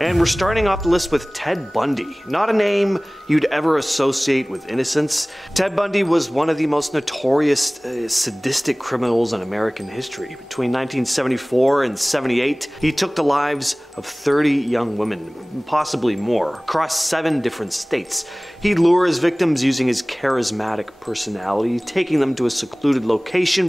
And we're starting off the list with Ted Bundy. Not a name you'd ever associate with innocence. Ted Bundy was one of the most notorious uh, sadistic criminals in American history. Between 1974 and 78, he took the lives of 30 young women, possibly more, across seven different states. He'd lure his victims using his charismatic personality, taking them to a secluded location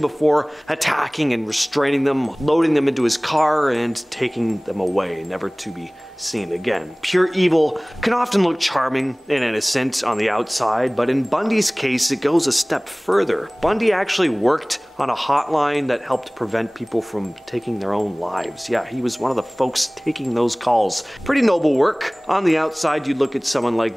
before attacking and restraining them, loading them into his car, and taking them away, never to be seen again. Pure evil can often look charming and innocent on the outside, but in Bundy's case, it goes a step further. Bundy actually worked on a hotline that helped prevent people from taking their own lives. Yeah, he was one of the folks taking those calls. Pretty noble work. On the outside, you'd look at someone like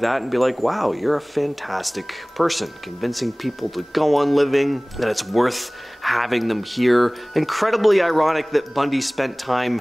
that and be like, wow, you're a fantastic person, convincing people to go on living, that it's worth having them here. Incredibly ironic that Bundy spent time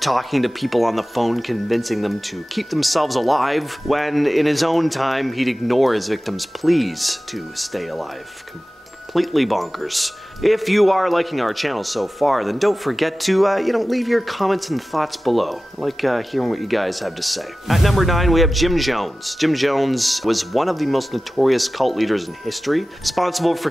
talking to people on the phone, convincing them to keep themselves alive, when in his own time he'd ignore his victims' pleas to stay alive. Completely bonkers. If you are liking our channel so far, then don't forget to, uh, you know, leave your comments and thoughts below. I like uh, hearing what you guys have to say. At number nine, we have Jim Jones. Jim Jones was one of the most notorious cult leaders in history, responsible for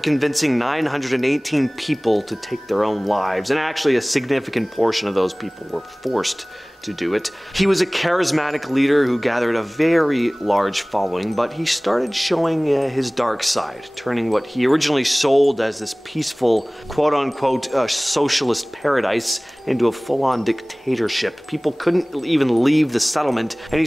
convincing 918 people to take their own lives, and actually a significant portion of those people were forced to do it. He was a charismatic leader who gathered a very large following, but he started showing uh, his dark side, turning what he originally sold as this peaceful, quote unquote, uh, socialist paradise into a full on dictatorship. People couldn't even leave the settlement, and he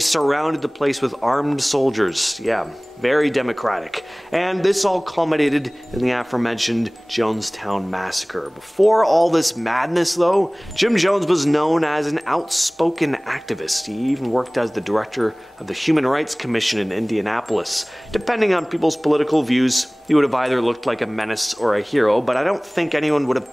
surrounded the place with armed soldiers. Yeah, very democratic. And this all culminated in the aforementioned Jonestown Massacre. Before all this madness, though, Jim Jones was known as an outspoken activist. He even worked as the director of the Human Rights Commission in Indianapolis. Depending on people's political views, he would have either looked like a menace or a hero, but I don't think anyone would have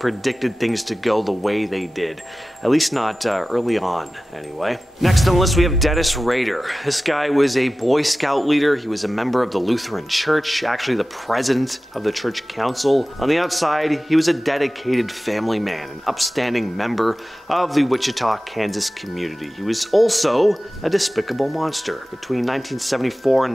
predicted things to go the way they did. At least not uh, early on, anyway. Next on the list, we have Dennis Rader. This guy was a Boy Scout leader. He was a member of the Lutheran Church, actually the president of the church council. On the outside, he was a dedicated family man, an upstanding member of the Wichita, Kansas community. He was also a despicable monster. Between 1974 and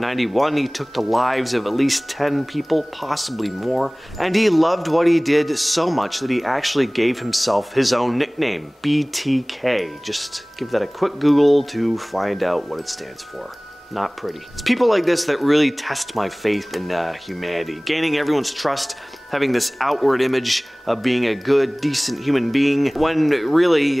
91, he took the lives of at least 10 people, possibly more, and he loved what he did so much that he actually gave himself his own nickname, BTK. Just give that a quick Google to find out what it stands for. Not pretty. It's people like this that really test my faith in uh, humanity. Gaining everyone's trust, having this outward image of being a good, decent human being, when really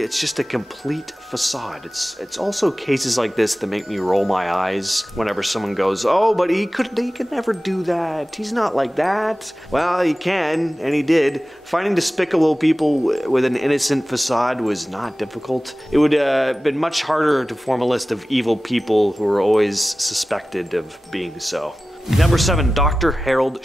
it's just a complete facade. It's it's also cases like this that make me roll my eyes whenever someone goes, "Oh, but he could he could never do that. He's not like that." Well, he can, and he did. Finding despicable people with an innocent facade was not difficult. It would have uh, been much harder to form a list of evil people who were always suspected of being so. Number seven, Dr. Harold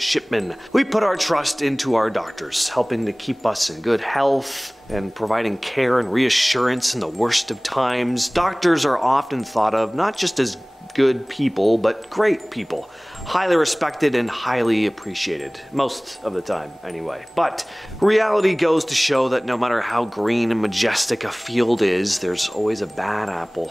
Shipman. We put our trust into our doctors, helping to keep us in good health and providing care and reassurance in the worst of times. Doctors are often thought of not just as good people, but great people highly respected and highly appreciated, most of the time anyway. But reality goes to show that no matter how green and majestic a field is, there's always a bad apple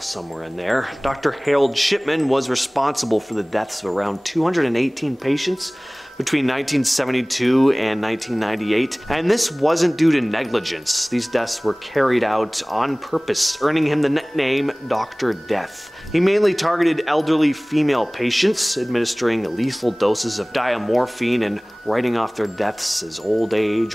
somewhere in there. Dr. Harold Shipman was responsible for the deaths of around 218 patients between 1972 and 1998, and this wasn't due to negligence. These deaths were carried out on purpose, earning him the nickname Dr. Death. He mainly targeted elderly female patients, administering lethal doses of diamorphine and writing off their deaths as old age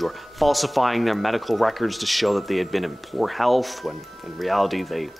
or falsifying their medical records to show that they had been in poor health when in reality they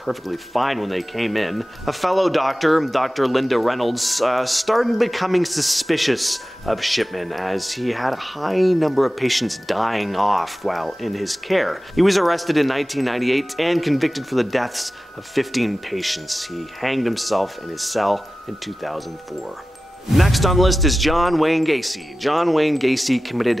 perfectly fine when they came in. A fellow doctor, Dr. Linda Reynolds, uh, started becoming suspicious of Shipman as he had a high number of patients dying off while in his care. He was arrested in 1998 and convicted for the deaths of 15 patients. He hanged himself in his cell in 2004. Next on the list is John Wayne Gacy. John Wayne Gacy committed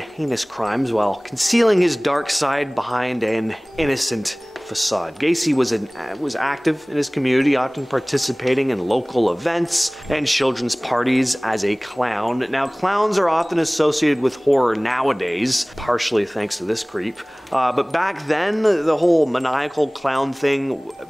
heinous crimes while concealing his dark side behind an innocent facade. Gacy was, an, was active in his community, often participating in local events and children's parties as a clown. Now, clowns are often associated with horror nowadays, partially thanks to this creep. Uh, but back then, the whole maniacal clown thing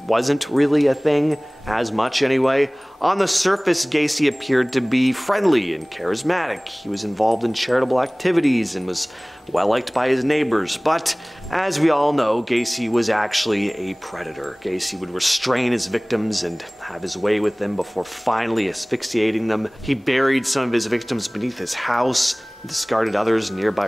wasn't really a thing. as much anyway. On the surface, Gacy appeared to be friendly and charismatic. He was involved in charitable activities and was well liked by his neighbors. But as we all know, Gacy was actually a predator. Gacy would restrain his victims and have his way with them before finally asphyxiating them. He buried some of his victims beneath his house, discarded others nearby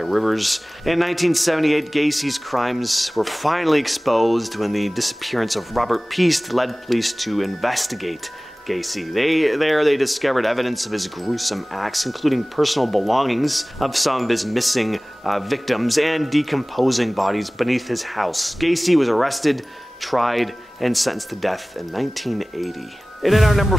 rivers. In 1978, Gacy's crimes were finally exposed when the disappearance of Robert Piest led police to investigate Gacy. They, there they discovered evidence of his gruesome acts, including personal belongings of some of his missing uh, victims and decomposing bodies beneath his house. Gacy was arrested, tried, and sentenced to death in 1980. And in our number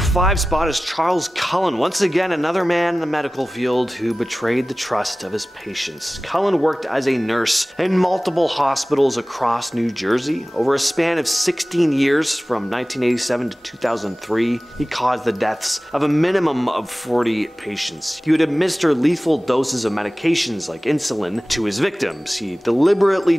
five spot is Charles Cullen, once again another man in the medical field who betrayed the trust of his patients. Cullen worked as a nurse in multiple hospitals across New Jersey. Over a span of 16 years, from 1987 to 2003, he caused the deaths of a minimum of 40 patients. He would administer lethal doses of medications like insulin to his victims. He deliberately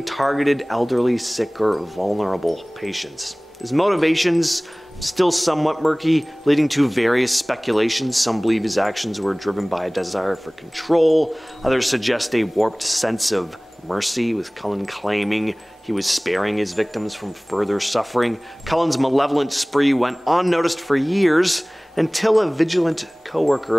targeted elderly, sick, or vulnerable patients. His motivations still somewhat murky, leading to various speculations. Some believe his actions were driven by a desire for control. Others suggest a warped sense of mercy, with Cullen claiming he was sparing his victims from further suffering. Cullen's malevolent spree went unnoticed for years until a vigilant coworker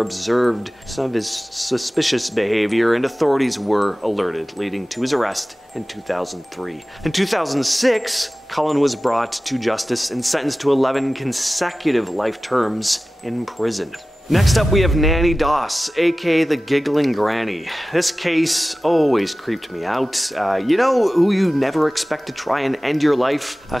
observed some of his suspicious behavior and authorities were alerted, leading to his arrest in 2003. In 2006, Cullen was brought to justice and sentenced to 11 consecutive life terms in prison. Next up, we have Nanny Doss, aka the Giggling Granny. This case always creeped me out. Uh, you know who you never expect to try and end your life? A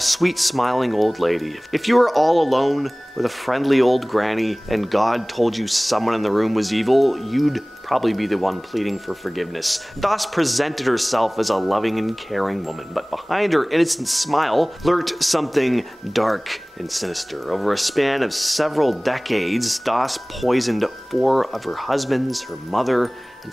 sweet, smiling old lady. If you were all alone with a friendly old granny and God told you someone in the room was evil, you'd probably be the one pleading for forgiveness. Doss presented herself as a loving and caring woman, but behind her innocent smile lurked something dark and sinister. Over a span of several decades, Doss poisoned four of her husbands, her mother, and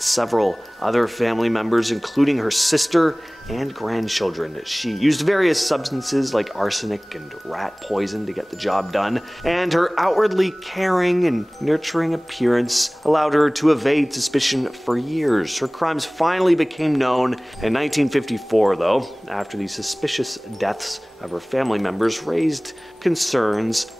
several other family members, including her sister and grandchildren. She used various substances like arsenic and rat poison to get the job done, and her outwardly caring and nurturing appearance allowed her to evade suspicion for years. Her crimes finally became known in 1954, though, after the suspicious deaths of her family members raised concerns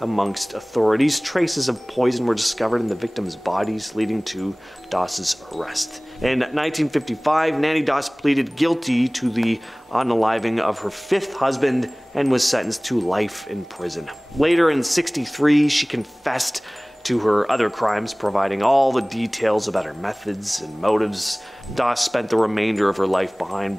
amongst authorities. Traces of poison were discovered in the victims' bodies, leading to Doss's arrest. In 1955, Nanny Doss pleaded guilty to the unaliving of her fifth husband and was sentenced to life in prison. Later in 63, she confessed to her other crimes, providing all the details about her methods and motives. Doss spent the remainder of her life behind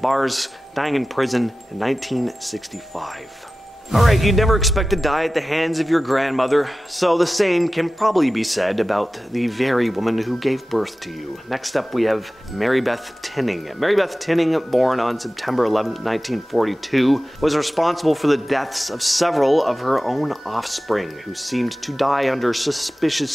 bars, dying in prison in 1965. Alright, you'd never expect to die at the hands of your grandmother, so the same can probably be said about the very woman who gave birth to you. Next up, we have Mary Beth Tinning. Mary Beth Tinning, born on September 11, 1942, was responsible for the deaths of several of her own offspring, who seemed to die under suspicious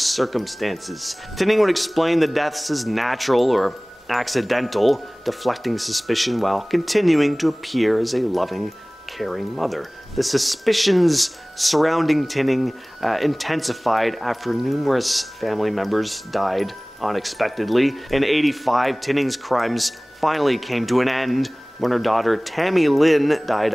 circumstances. Tinning would explain the deaths as natural or accidental, deflecting suspicion while continuing to appear as a loving, caring mother. The suspicions surrounding Tinning uh, intensified after numerous family members died unexpectedly. In 85, Tinning's crimes finally came to an end when her daughter Tammy Lynn died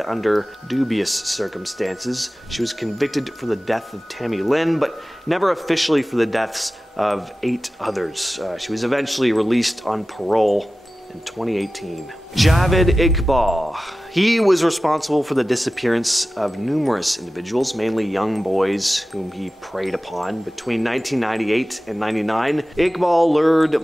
under dubious circumstances. She was convicted for the death of Tammy Lynn, but never officially for the deaths of eight others. Uh, she was eventually released on parole in 2018. Javed Iqbal. He was responsible for the disappearance of numerous individuals, mainly young boys whom he preyed upon. Between 1998 and 99, Iqbal lured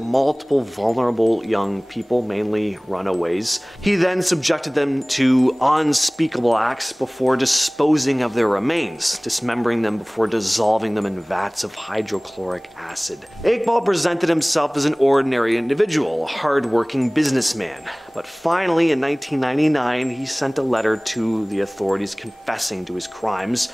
multiple vulnerable young people, mainly runaways. He then subjected them to unspeakable acts before disposing of their remains, dismembering them before dissolving them in vats of hydrochloric acid. Iqbal presented himself as an ordinary individual, a hard-working businessman, but finally in 1999, he sent a letter to the authorities confessing to his crimes,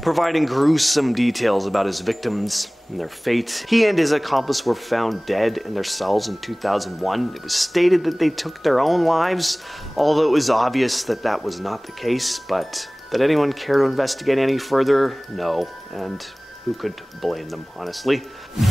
providing gruesome details about his victims and their fate. He and his accomplice were found dead in their cells in 2001. It was stated that they took their own lives, although it was obvious that that was not the case, but did anyone care to investigate any further? No. And who could blame them, honestly?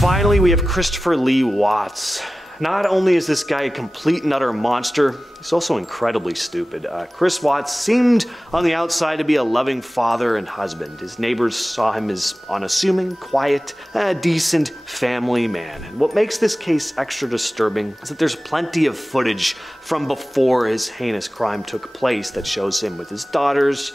Finally, we have Christopher Lee Watts. Not only is this guy a complete and utter monster, he's also incredibly stupid. Uh, Chris Watts seemed on the outside to be a loving father and husband. His neighbors saw him as unassuming, quiet, a decent family man. And what makes this case extra disturbing is that there's plenty of footage from before his heinous crime took place that shows him with his daughters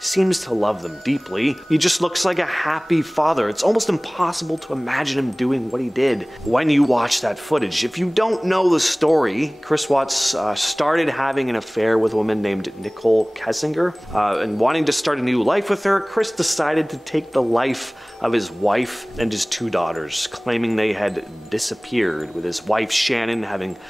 seems to love them deeply. He just looks like a happy father. It's almost impossible to imagine him doing what he did when you watch that footage. If you don't know the story, Chris Watts uh, started having an affair with a woman named Nichol Kessinger, uh, and wanting to start a new life with her, Chris decided to take the life of his wife and his two daughters, claiming they had disappeared, with his wife Shannon having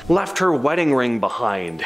left her wedding ring behind.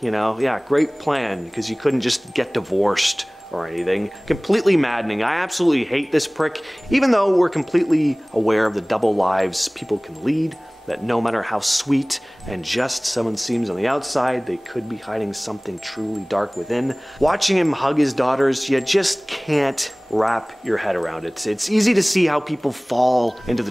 You know, yeah, great plan, because you couldn't just get divorced or anything. Completely maddening. I absolutely hate this prick, even though we're completely aware of the double lives people can lead, that no matter how sweet and just someone seems on the outside, they could be hiding something truly dark within. Watching him hug his daughters, you just can't wrap your head around it. It's easy to see how people fall into the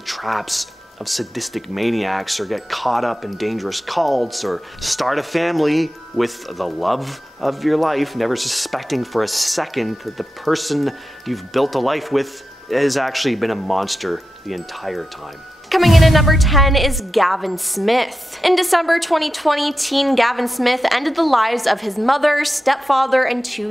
traps of sadistic maniacs or get caught up in dangerous cults or start a family with the love of your life, never suspecting for a second that the person you've built a life with has actually been a monster the entire time. Coming in at number 10 is Gavin Smith. In December 2020, teen Gavin Smith ended the lives of his mother, stepfather, and two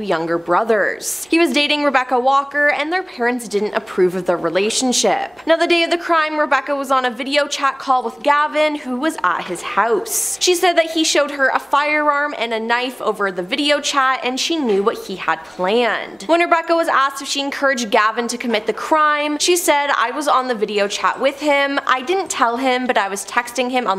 younger brothers. He was dating Rebecca Walker, and their parents didn't approve of the relationship. Now, the day of the crime, Rebecca was on a video chat call with Gavin, who was at his house. She said that he showed her a firearm and a knife over the video chat, and she knew what he had planned. When Rebecca was asked if she encouraged Gavin to commit the crime, she said, I was on the video chat with him. I didn't tell him, but I was texting him on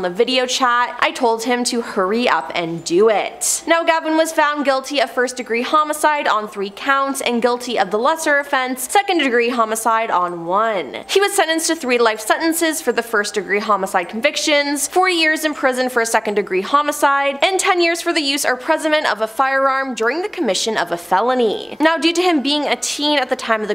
the video chat. I told him to hurry up and do it. Now Gavin was found guilty of first degree homicide on three counts and guilty of the lesser offense, second degree homicide on one. He was sentenced to three life sentences for the first degree homicide convictions, four years in prison for a second degree homicide, and 10 years for the use or presentment of a firearm during the commission of a felony. Now due to him being a teen at the time of the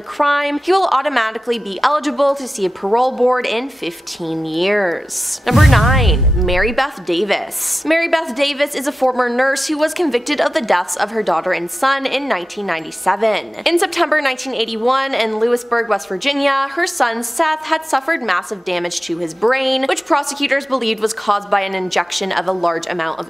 crime, he will automatically be eligible to see a parole board in 15 15 years. Number 9. Mary Beth Davis. Mary Beth Davis is a former nurse who was convicted of the deaths of her daughter and son in 1997. In September 1981 in Lewisburg, West Virginia, her son Seth had suffered massive damage to his brain, which prosecutors believed was caused by an injection of a large amount of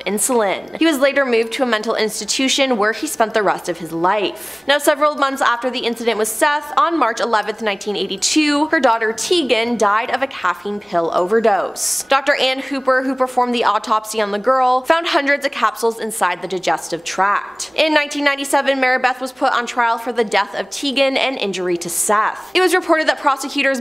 insulin. He was later moved to a mental institution where he spent the rest of his life. Now several months after the incident with Seth, on March 11, 1982, her daughter Tegan died of a caffeine pill overdose. Dr. Ann Hooper, who performed the autopsy on the girl, found hundreds of capsules inside the digestive tract. In 1997, Marybeth was put on trial for the death of Tegan and injury to Seth. It was reported that prosecutors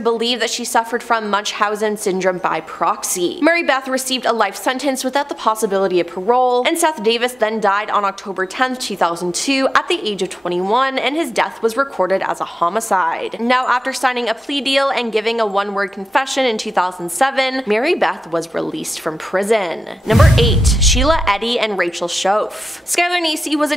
believe that she suffered from Munchausen syndrome by proxy. Marybeth received a life sentence without the possibility of parole, and Seth Davis then died on October 10, 2002 at the age of 21 and his death was recorded as a homicide. Now after signing a plea deal and giving a one-word confession in 2000 2007, Mary Beth was released from prison. Number 8. Sheila Eddy and Rachel Shoaf Skylar Neese was a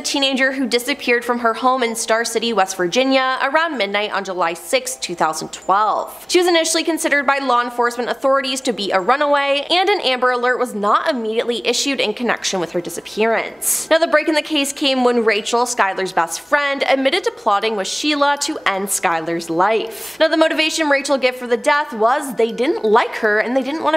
teenager who disappeared from her home in Star City, West Virginia around midnight on July 6, 2012. She was initially considered by law enforcement authorities to be a runaway, and an Amber Alert was not immediately issued in connection with her disappearance. Now the break in the case came when Rachel, Skylar's best friend, admitted to plotting with Sheila to end Skylar's life. Now the motivation Rachel gave for the death was they didn't like her and they didn't want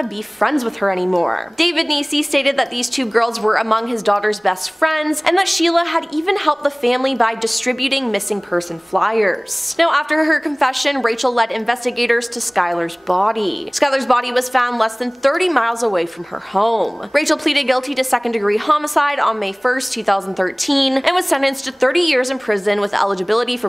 to be friends with her anymore. David Neese stated that these two girls were among his daughter's best friends and that Sheila had even helped the family by distributing missing person flyers. Now after her confession, Rachel led investigators to Skylar's body. Skylar's body was found less than 30 miles away from her home. Rachel pleaded guilty to second degree homicide on May 1st, 2013 and was sentenced to 30 years in prison with eligibility for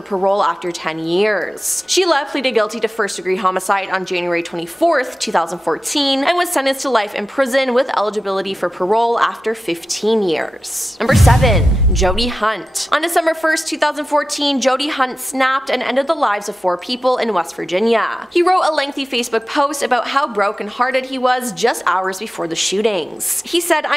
parole after 10 years. Sheila pleaded guilty to first degree homicide on January 24th, 4th, 2014, and was sentenced to life in prison with eligibility for parole after 15 years. Number 7. Jody Hunt. On December 1st, 2014, Jody Hunt snapped and ended the lives of four people in West Virginia. He wrote a lengthy Facebook post about how brokenhearted he was just hours before the shootings. He said, I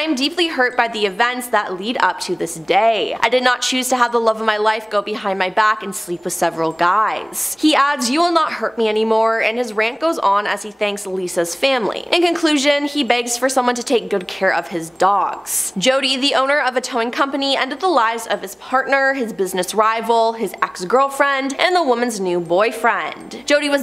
am deeply hurt by the events that lead up to this day. I did not choose to have the love of my life go behind my back and sleep with several guys. He adds, You will not hurt me anymore, and his rant goes on as he thanks Lisa's family. In conclusion, he begs for someone to take good care of his dogs. Jody, the owner of a towing company, ended the lives of his partner, his business rival, his ex-girlfriend, and the woman's new boyfriend. Jody was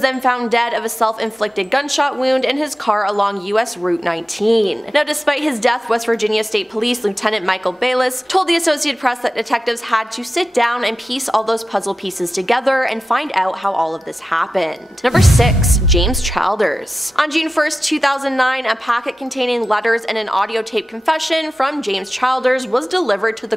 then found dead of a self-inflicted gunshot wound in his car along US Route 19. Now despite his death, West Virginia State Police Lieutenant Michael Baylous told the Associated Press that detectives had to sit down and piece all those puzzle pieces together and find out how all of this happened. Number 6. James Childers On June 1st, 2009, a packet containing letters and an audio tape confession from James Childers was delivered to the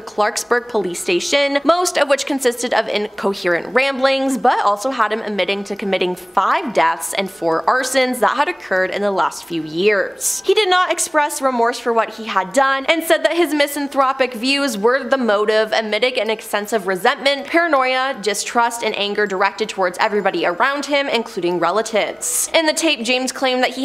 Clarksburg police station, most of which consisted of incoherent ramblings, but also had him admitting to committing five deaths and four arsons that had occurred in the last few years. He did not express remorse for what he had done and said that his misanthropic views were the motive, admitting an extensive resentment, paranoia, distrust, and anger directed towards everybody around him, including relatives. In the tape, James claimed that he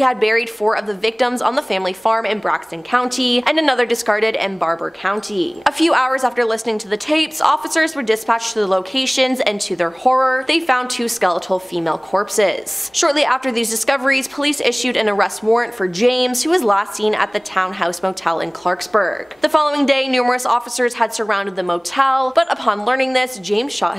had buried four of the victims on the family farm in Braxton County and another discarded in Barbour County. A few hours after listening to the tapes, officers were dispatched to the locations and to their horror, they found two skeletal female corpses. Shortly after these discoveries, police issued an arrest warrant for James, who was last seen at the Townhouse Motel in Clarksburg. The following day, numerous officers had surrounded the motel, but upon learning this, James shot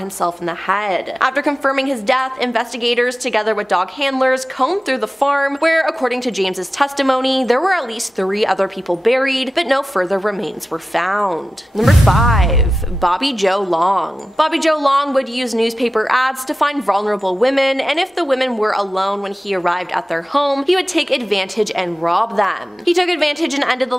himself in the head. After confirming his death, investigators, together with dog handlers, combed through the farm, where, according to James's testimony, there were at least three other people buried, but no further remains were found. Number 5. Bobby Joe Long Bobby Joe Long would use newspaper ads to find vulnerable women, and if the women were alone when he arrived at their home, he would take advantage and rob them. He took advantage and ended the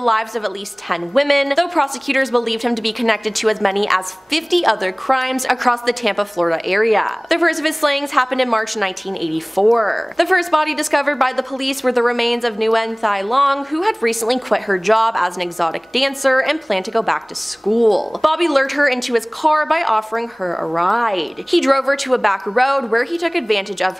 lives of at least 10 women, though prosecutors believed him to be connected to as many as 50 other crimes across the Tampa, Florida area. The first of his slayings happened in March 1984. The first body discovered by the police were the remains of Nguyen Thai Long, who had recently quit her job as an exotic dancer and planned to go back to school. Bobby lured her into his car by offering her a ride. He drove her to a back road where he took advantage of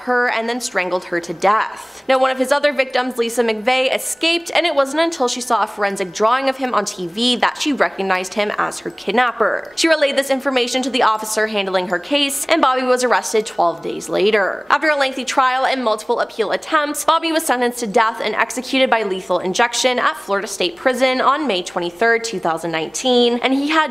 her and then strangled her to death. Now one of his other victims, Lisa McVey, escaped and it wasn't until she saw a forensic drawing of him on TV that she recognized him as her kidnapper. She relayed this information to the officer handling her case and Bobby was arrested 12 days later. After a lengthy trial and multiple appeal attempts, Bobby was sentenced to death and executed by lethal injection at Florida State Prison on May 23, 2019, and he had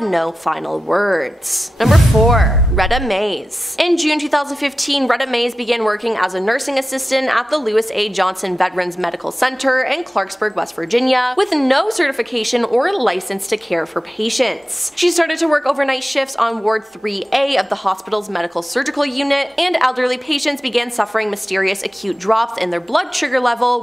no final words. Number 4. Reta Mays In June 2015, Reta Mays began working as a nursing assistant at the Louis A. Johnson Veterans Medical Center in Clarksburg, West Virginia, with no certification or license to care for patients. She started to work overnight shifts on Ward 3A of the hospital's medical surgical unit, and elderly patients began suffering mysterious acute drops in their blood sugar level,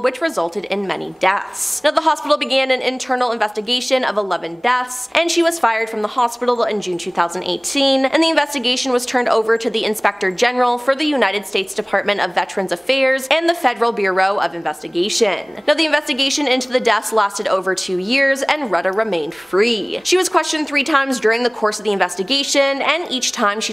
which resulted in many deaths. Now, the hospital began an internal investigation of 11 deaths, and she was fired from the hospital in June 2018, and the investigation was turned over to the Inspector General for the United States Department of Veterans Affairs and the Federal Bureau of Investigation. Now, the investigation into the deaths lasted over two years, and Reta remained free. She was questioned three times during the course of the investigation, and each time she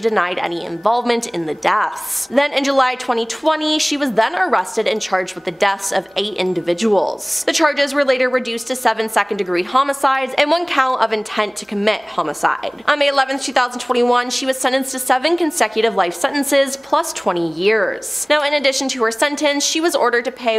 denied any involvement in the deaths. Then in July 2020, she was then arrested and charged with the deaths of eight individuals. The charges were later reduced to seven second degree homicides and one count of intent to commit homicide. On May 11, 2021, she was sentenced to seven consecutive life sentences plus 20 years. Now, in addition to her sentence, she was ordered to pay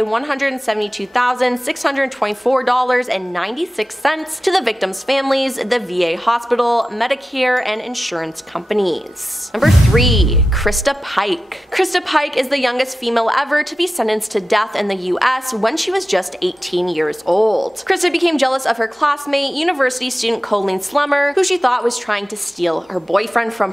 $172,624.96 to the victims' families, the VA hospital, Medicare, and insurance companies. Number 3. Krista Pike Krista Pike is the youngest female ever to be sentenced to death in the US when she was just 18 years old. Krista became jealous of her classmate, university student Colleen Slemmer, who she thought was trying to steal her boyfriend from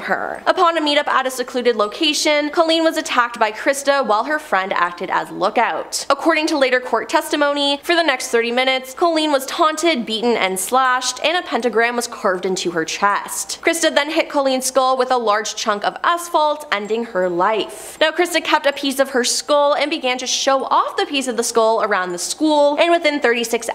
her. Upon a meetup at a secluded location, Colleen was attacked by Krista while her friend acted as lookout. According to later court testimony, for the next 30 minutes, Colleen was taunted, beaten, and slashed, and a pentagram was carved into her chest. Krista then hit Colleen's skull with a large chunk of asphalt, ending her life. Now Krista kept a piece of her skull and began to show off the piece of the skull around the school, and within 36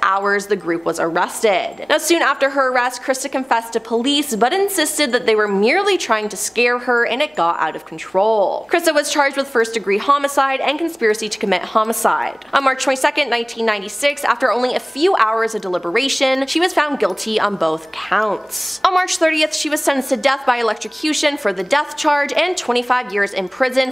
hours the group was arrested. Now soon after her arrest, Krista confessed to police but insisted that they were merely trying to scare her and it got out of control. Krista was charged with first degree homicide and conspiracy to commit homicide. On March 22, 1996, after only a few hours of deliberation, she was found guilty on both counts. On March 30th, she was sentenced to death by electrocution for the death charge and 25 years in prison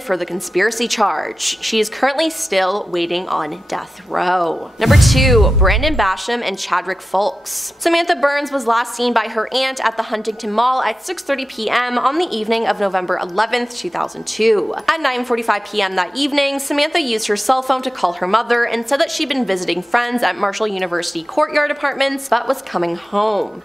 for the conspiracy charge. She is currently still waiting on death row. Number 2. Brandon Basham and Chadwick Fulks Samantha Burns was last seen by her aunt at the Huntington Mall at 6.30 p.m. on the evening of November 11th, 2002. At 9.45 p.m. that evening, Samantha used her cell phone to call her mother and said that she'd been visiting friends at Marshall University Courtyard Apartments but was coming home.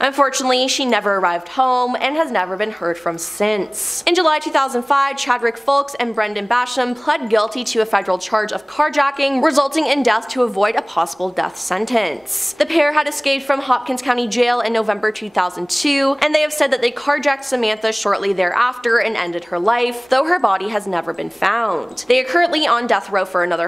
Unfortunately, she never arrived home and has never been heard from since. In July 2005, Chadwick Fulks and Brandon Basham pled guilty to a federal charge of carjacking, in death to avoid a possible death sentence. The pair had escaped from Hopkins County Jail in November 2002, and they have said that they carjacked Samantha shortly thereafter and ended her life, though her body has never been found. They are currently on death row for another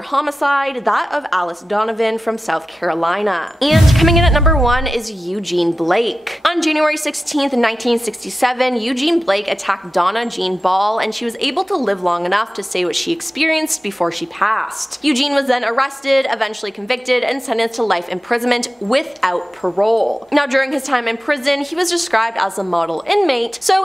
homicide, that of Alice Donovan from South Carolina. And coming in at number 1 is Eugene Blake. On January 16, 1967, Eugene Blake attacked Donna Jean Ball and she was able to live long enough to say what she experienced before she passed. Eugene was then arrested, eventually convicted, and sentenced to life imprisonment without parole. Now during his time in prison, he was described as a model inmate, so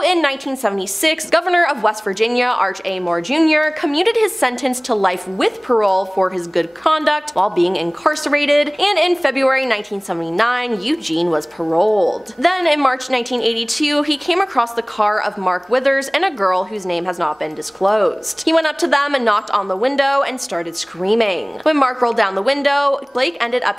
in 1976, Governor of West Virginia Arch A. Moore Jr. commuted his sentence to life with parole for his good conduct while being incarcerated, and in February 1979, Eugene was paroled. Then in March 1982, he came across the car of Mark Withers and a girl whose name has not been disclosed. He went up to them and knocked on the window and started screaming. When Mark rolled down the window, Blake ended up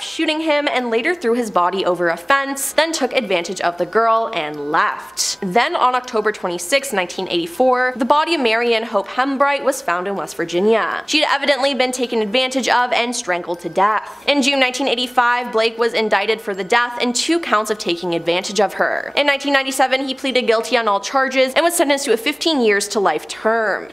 shooting him and later threw his body over a fence, then took advantage of the girl and left. Then on October 26, 1984, the body of Marion Hope Hembright was found in West Virginia. She had evidently been taken advantage of and strangled to death. In June 1985, Blake was indicted for the death and two counts of taking advantage of her. In 1997, he pleaded guilty on all charges and was sentenced to a 15 years to life term.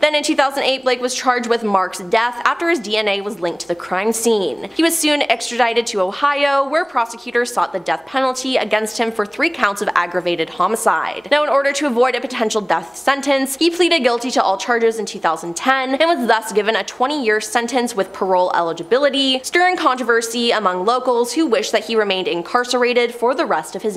Then in 2008, Blake was charged with Mark's death after his DNA was linked to the crime scene. He was soon extradited to Ohio, where prosecutors sought the death penalty against him for three counts of aggravated homicide. Now in order to avoid a potential death sentence, he pleaded guilty to all charges in 2010 and was thus given a 20-year sentence with parole eligibility, stirring controversy among locals who wish that he remained incarcerated for the rest of his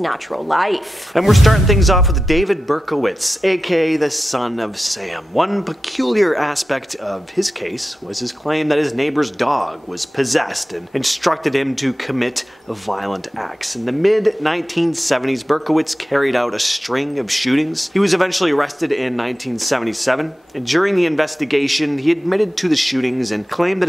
natural life. And we're starting things off with David Berkowitz, aka the son of Sam. One peculiar aspect of his case was his claim that his neighbor's dog was possessed and instructed him to commit violent acts. In the mid 1970s, Berkowitz carried out a string of shootings. He was eventually arrested in 1977, and during the investigation, he admitted to the shootings and claimed that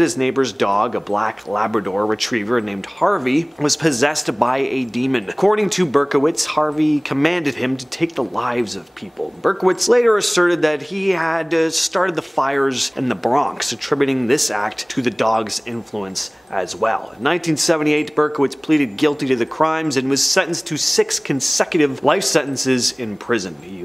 his neighbor's dog, a black Labrador retriever named Harvey, was possessed by a demon. According to Berkowitz, Harvey commanded him to take the lives of people. Berkowitz later asserted that he had uh, started the fires in the Bronx, attributing this act to the dog's influence influence as well. In 1978, Berkowitz pleaded guilty to the crimes and was sentenced to six consecutive life sentences in prison. He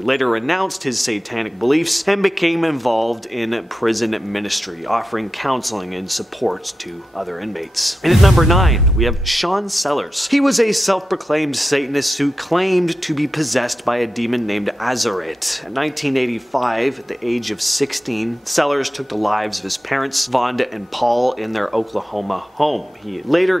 later renounced his satanic beliefs and became involved in prison ministry, offering counseling and support to other inmates. And at number 9, we have Sean Sellers. He was a self-proclaimed Satanist who claimed to be possessed by a demon named Azaret. In 1985, at the age of 16, Sellers took the lives of his parents, Vonda and Paul, in their Oklahoma home. He later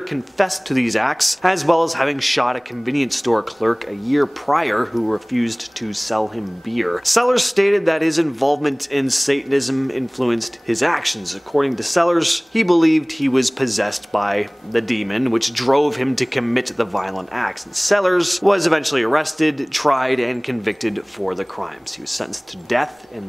confessed to these acts, as well as having shot a convenience store clerk a year prior who refused to sell him beer. Sellers stated that his involvement in Satanism influenced his actions. According to Sellers, he believed he was possessed by the demon, which drove him to commit the violent acts. And Sellers was eventually arrested, tried, and convicted for the crimes. He was sentenced to death in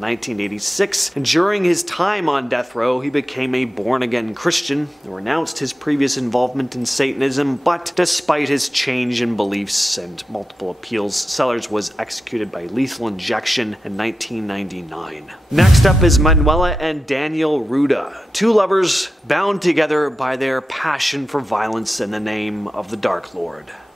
1986, and during his time on death row, he became a born-again Christian, and renounced his previous involvement in Satanism, but despite his change in beliefs and multiple appeals, Sellers was executed by lethal injection in 1999. Next up is Manuela and Daniel Ruda, two lovers bound together by their passion for violence in the name of the Dark Lord.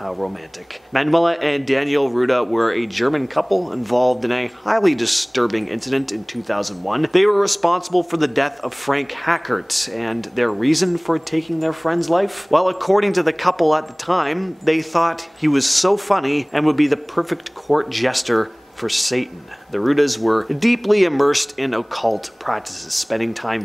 How romantic. Manuela and Daniel Ruda were a German couple involved in a highly disturbing incident in 2001. They were responsible for the death of Frank Hackert and their reason for taking their friend's life? Well, according to the couple at the time, they thought he was so funny and would be the perfect court jester for Satan. The Rudas were deeply immersed in occult practices, spending time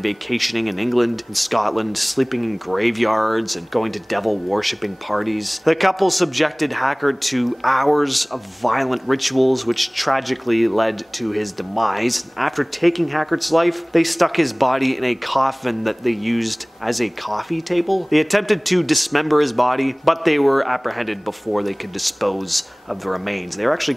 vacationing in England and Scotland, sleeping in graveyards, and going to devil worshipping parties. The couple subjected Hackert to hours of violent rituals, which tragically led to his demise. After taking Hackert's life, they stuck his body in a coffin that they used as a coffee table. They attempted to dismember his body, but they were apprehended before they could dispose of the remains. They were actually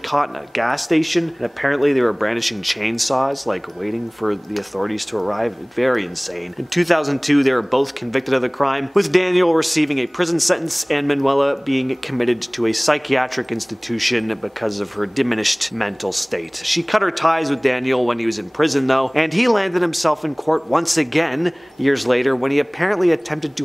caught in a gas station, and apparently they were brandishing chainsaws, like waiting for the authorities to arrive. Very insane. In 2002, they were both convicted of the crime, with Daniel receiving a prison sentence and Manuela being committed to a psychiatric institution because of her diminished mental state. She cut her ties with Daniel when he was in prison, though, and he landed himself in court once again years later when he apparently attempted to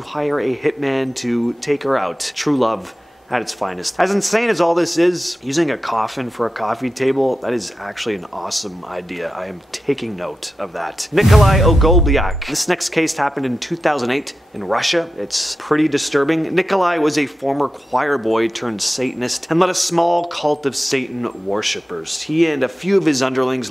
hire a hitman to take her out. True love at its finest. As insane as all this is, using a coffin for a coffee table, that is actually an awesome idea. I am taking note of that. Nikolai Ogolobyak. This next case happened in 2008 in Russia. It's pretty disturbing. Nikolai was a former choir boy turned Satanist and led a small cult of Satan worshippers. He and a few of his underlings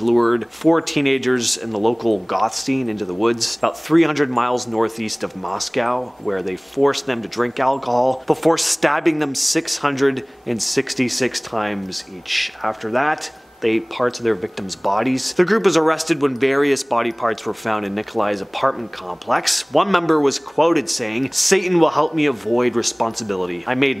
lured four teenagers in the local goth scene into the woods, about 300 miles northeast of Moscow, where they forced them to drink alcohol before stabbing them 666 times each. After that, ate parts of their victims' bodies. The group was arrested when various body parts were found in Nikolai's apartment complex. One member was quoted saying, Satan will help me avoid responsibility. I made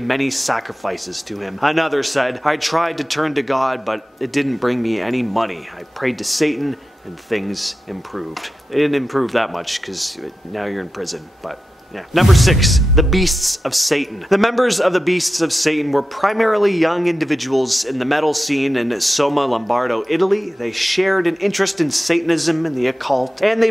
many sacrifices to him. Another said, I tried to turn to God, but it didn't bring me any money. I prayed to Satan and things improved. It didn't improve that much because now you're in prison, but yeah. Number six, the Beasts of Satan. The members of the Beasts of Satan were primarily young individuals in the metal scene in Somma, Lombardo, Italy. They shared an interest in Satanism and the occult, and they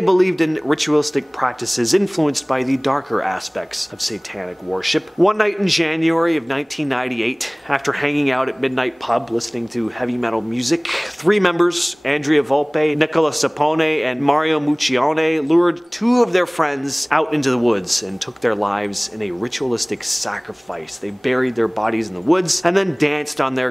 believed in ritualistic practices influenced by the darker aspects of satanic worship. One night in January of 1998, after hanging out at Midnight Pub listening to heavy metal music, three members, Andrea Volpe, Nicola Sapone, and Mario Maccione, lured two of their friends out into the woods and took their lives in a ritualistic sacrifice. They buried their bodies in the woods and then danced on their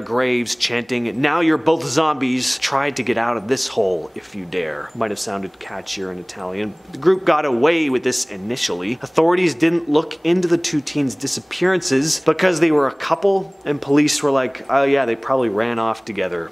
graves, chanting, Now you're both zombies. Try to get out of this hole if you dare. Might have sounded catchier in Italian. The group got away with this initially. Authorities didn't look into the two teens' disappearances because they were a couple, and police were like, Oh, yeah, they probably ran off together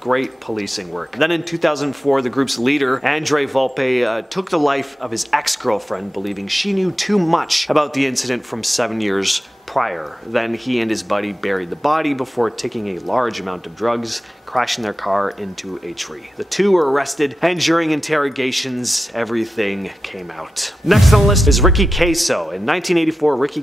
great policing work. Then in 2004, the group's leader, Andre Volpe, uh, took the life of his ex-girlfriend, believing she knew too much about the incident from seven years prior. Then he and his buddy buried the body before taking a large amount of drugs, crashing their car into a tree. The two were arrested, and during interrogations, everything came out. Next on the list is Ricky Kasso. In 1984, Ricky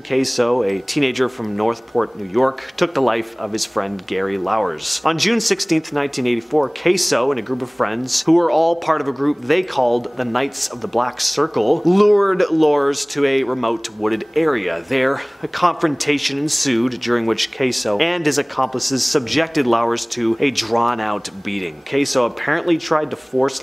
Kasso, a teenager from Northport, New York, took the life of his friend Gary Lauwers. On June 16, 1984, Kasso and a group of friends, who were all part of a group they called the Knights of the Black Circle, lured Lauwers to a remote wooded area. There, a confrontation ensued, during which Kasso and his accomplices subjected Lauwers to a drawn out beating. Kasso apparently tried to force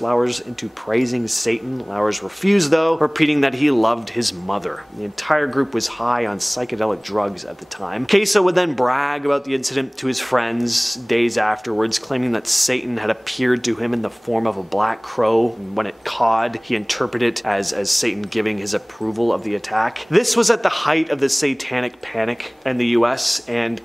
Lauwers into praising Satan. Lauwers refused though, repeating that he loved his mother. The entire group was high on psychedelic drugs at the time. Kasso would then brag about the incident to his friends days afterwards, claiming that Satan had appeared to him in the form of a black crow. When it cawed, he interpreted it as, as Satan giving his approval of the attack. This was at the height of the satanic panic in the US, and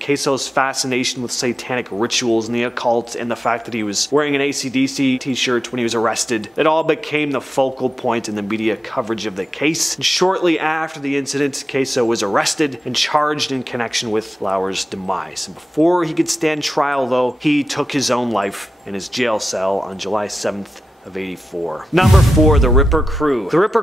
Kasso's fascination with satanic rituals and the occult and the fact that he was wearing an ACDC t-shirt when he was arrested. It all became the focal point in the media coverage of the case. And shortly after the incident, Kasso was arrested and charged in connection with Lauer's demise. And before he could stand trial though, he took his own life in his jail cell on July 7th of of 84. Number 4. The Ripper Crew. The Ripper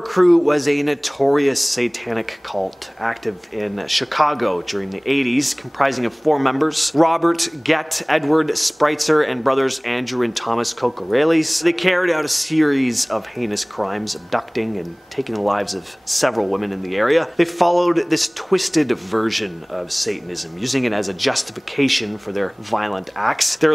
Crew was a notorious satanic cult active in Chicago during the 80s, comprising of four members, Robert Gecht, Edward Spreitzer, and brothers Andrew and Thomas Kokoraleis. They carried out a series of heinous crimes, abducting and taking the lives of several women in the area. They followed this twisted version of Satanism, using it as a justification for their violent acts. Their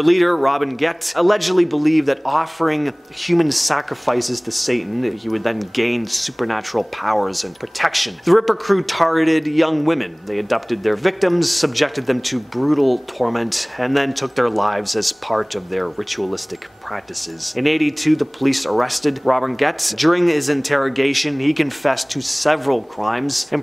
leader, Robin Gecht, allegedly believed that offering human sacrifices to Satan, he would then gain supernatural powers and protection. The Ripper crew targeted young women. They abducted their victims, subjected them to brutal torment, and then took their lives as part of their ritualistic practices. In 82, the police arrested Robin Gecht. During his interrogation, he confessed to several crimes and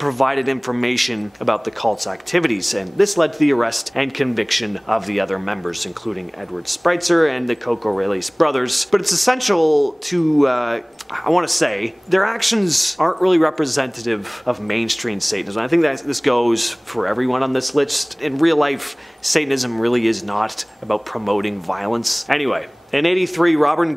provided information about the cult's activities, and this led to the arrest and conviction of the other members, including Edward Spreitzer and the Kokoraleis brothers. But it's essential to uh, I want to say, their actions aren't really representative of mainstream Satanism. I think that this goes for everyone on this list. In real life, Satanism really is not about promoting violence. Anyway, in 83, Robert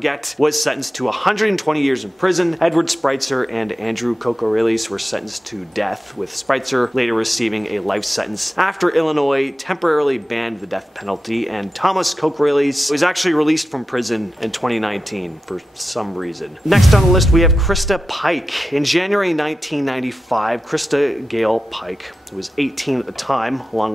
Gecht was sentenced to 120 years in prison. Edward Spreitzer and Andrew Kokoraleis were sentenced to death, with Spreitzer later receiving a life sentence after Illinois temporarily banned the death penalty, and Thomas Kokoraleis was actually released from prison in 2019 for some reason. Next on the list, we have Krista Pike. In January 1995, Krista Gale Pike who was 18 at the time, along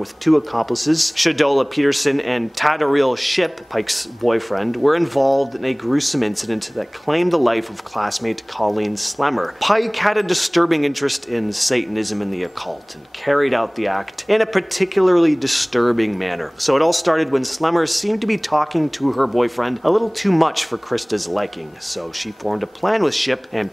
with two accomplices, Shadolla Peterson and Tadaryl Shipp, Pike's boyfriend, were involved in a gruesome incident that claimed the life of classmate Colleen Slemmer. Pike had a disturbing interest in Satanism and the occult and carried out the act in a particularly disturbing manner. So it all started when Slemmer seemed to be talking to her boyfriend a little too much for Krista's liking, so she formed a plan with Shipp and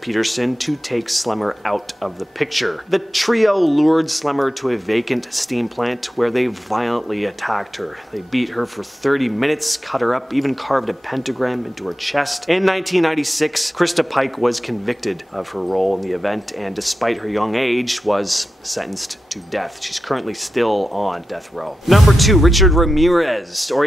Peterson to take Slemmer out of the picture. The trio lured Slemmer to a vacant steam plant where they violently attacked her. They beat her for 30 minutes, cut her up, even carved a pentagram into her chest. In 1996, Krista Pike was convicted of her role in the event and despite her young age was sentenced to death. She's currently still on death row. Number two, Richard Ramirez, or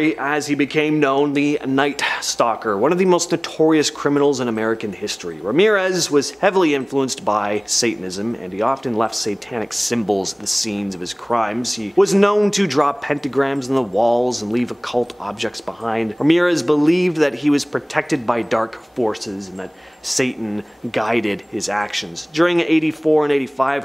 as he became known, the Night Stalker, one of the most notorious criminals in American history. Ramirez was heavily influenced by Satanism and he often left satanic symbols at the scenes of his crimes. He was known to draw pentagrams on the walls and leave occult objects behind. Ramirez believed that he was protected by dark forces and that Satan guided his actions. During 84 and 85,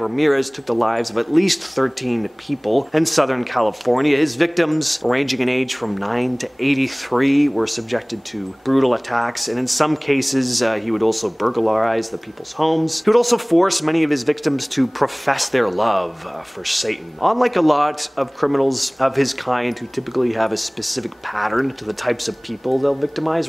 Ramirez took the lives of at least 13 people in Southern California. His victims, ranging in age from 9 to 83, were subjected to brutal attacks, and in some cases, uh, he would also burglarize the people's homes. He would also force many of his victims to profess their love uh, for Satan. Unlike a lot of criminals of his kind who typically have a specific pattern to the types of people they'll victimize,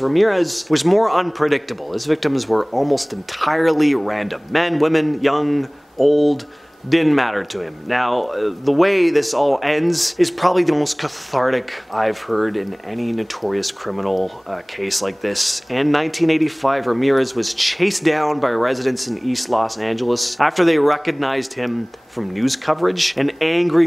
Ramirez was more unpredictable. His victims were almost entirely random men, women, young, old, didn't matter to him. Now, uh, the way this all ends is probably the most cathartic I've heard in any notorious criminal uh, case like this. In 1985, Ramirez was chased down by residents in East Los Angeles after they recognized him from news coverage. An angry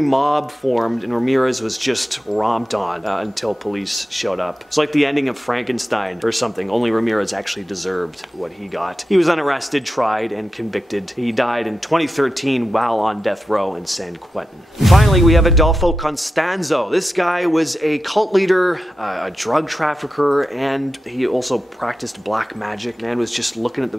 mob formed and Ramirez was just romped on uh, until police showed up. It's like the ending of Frankenstein or something, only Ramirez actually deserved what he got. He was unarrested, tried, and convicted. He died in 2013 while on death row in San Quentin. Finally, we have Adolfo Constanzo. This guy was a cult leader, uh, a drug trafficker, and he also practiced black magic. Man was just looking at the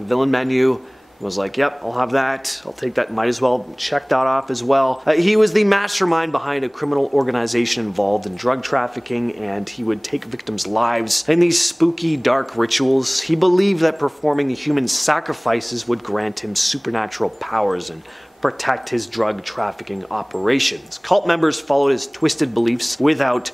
villain menu was like, yep, I'll have that. I'll take that. Might as well check that off as well. Uh, he was the mastermind behind a criminal organization involved in drug trafficking, and he would take victims' lives in these spooky, dark rituals. He believed that performing the human sacrifices would grant him supernatural powers and protect his drug trafficking operations. Cult members followed his twisted beliefs without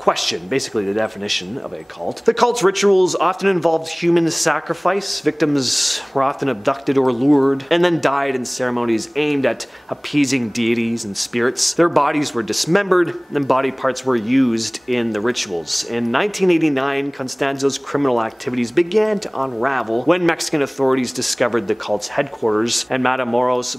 question, basically the definition of a cult. The cult's rituals often involved human sacrifice. Victims were often abducted or lured and then died in ceremonies aimed at appeasing deities and spirits. Their bodies were dismembered and body parts were used in the rituals. In 1989, Constanzo's criminal activities began to unravel when Mexican authorities discovered the cult's headquarters in Matamoros,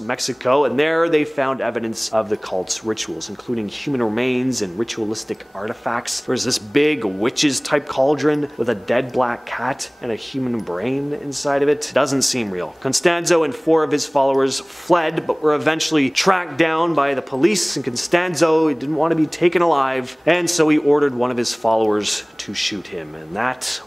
Mexico, and there they found evidence of the cult's rituals, including human remains and ritualistic artifacts attacks. There was this big witches type cauldron with a dead black cat and a human brain inside of it. Doesn't seem real. Constanzo and four of his followers fled, but were eventually tracked down by the police, and Constanzo didn't want to be taken alive, and so he ordered one of his followers to shoot him, and that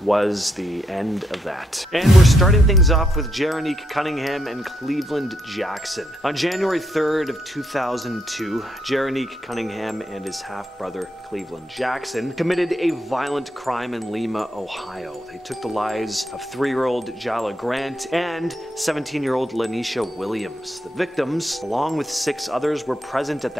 was the end of that. And we're starting things off with Jeronique Cunningham and Cleveland Jackson. On January 3rd of 2002, Jeronique Cunningham and his half-brother Cleveland Jackson committed a violent crime in Lima, Ohio. They took the lives of three-year-old Jala Grant and 17-year-old Lanisha Williams. The victims, along with six others, were present at the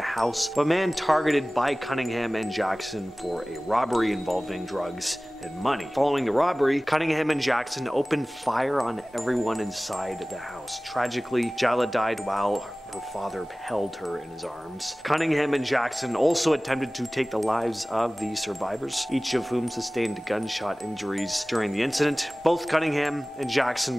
house of a man targeted by Cunningham and Jackson for a robbery involving drugs and money. Following the robbery, Cunningham and Jackson opened fire on everyone inside the house. Tragically, Jala died while her father held her in his arms. Cunningham and Jackson also attempted to take the lives of the survivors, each of whom sustained gunshot injuries during the incident. Both Cunningham and Jackson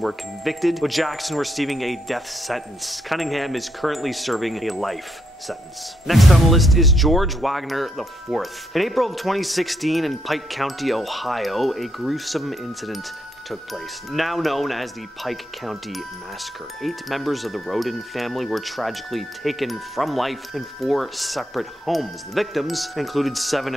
were convicted, with Jackson receiving a death sentence. Cunningham is currently serving a life sentence. Next on the list is George Wagner IV. In April of 2016 in Pike County, Ohio, a gruesome incident took place, now known as the Pike County Massacre. Eight members of the Rhoden family were tragically taken from life in four separate homes. The victims included seven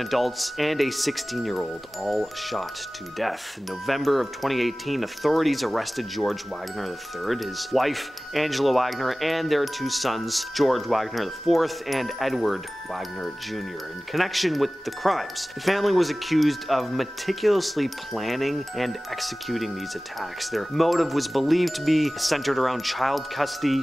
adults and a 16-year-old, all shot to death. In November of 2018, authorities arrested George Wagner III, his wife Angela Wagner, and their two sons, George Wagner IV and Edward Wagner Jr. in connection with the crimes. The family was accused of meticulously planning and executing these attacks. Their motive was believed to be centered around child custody,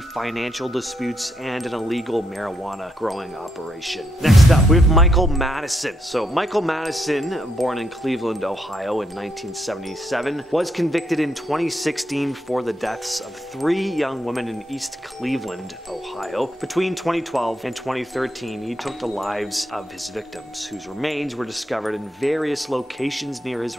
financial disputes, and an illegal marijuana growing operation. Next up, we have Michael Madison. So Michael Madison, born in Cleveland, Ohio in 1977, was convicted in 2016 for the deaths of three young women in East Cleveland, Ohio. Between 2012 and 2013, he took the lives of his victims, whose remains were discovered in various locations near his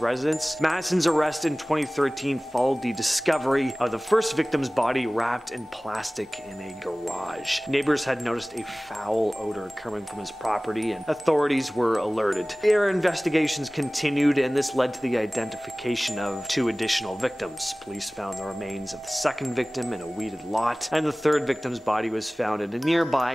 residence. Madison's arrest in 2013 followed the discovery of the first victim's body wrapped in plastic in a garage. Neighbors had noticed a foul odor coming from his property and authorities were alerted. Their investigations continued and this led to the identification of two additional victims. Police found the remains of the second victim in a weeded lot and the third victim's body was found in a nearby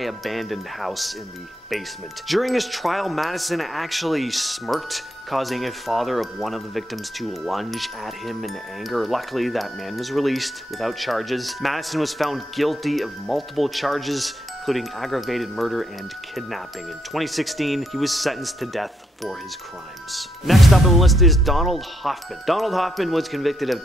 abandoned house in the basement. During his trial, Madison actually smirked causing a father of one of the victims to lunge at him in anger. Luckily, that man was released without charges. Madison was found guilty of multiple charges, including aggravated murder and kidnapping. In 2016, he was sentenced to death for his crimes. Next up on the list is Donald Hoffman. Donald Hoffman was convicted of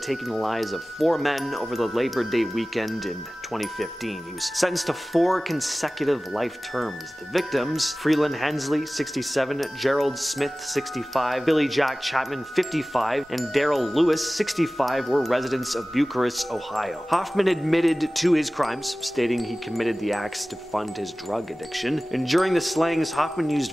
taking the lives of four men over the Labor Day weekend in 2015. He was sentenced to four consecutive life terms. The victims, Freeland Hensley, 67, Gerald Smith, 65, Billy Jack Chapman, 55, and Daryl Lewis, 65, were residents of Bucyrus, Ohio. Hoffman admitted to his crimes, stating he committed the acts to fund his drug addiction. And during the slayings, Hoffman used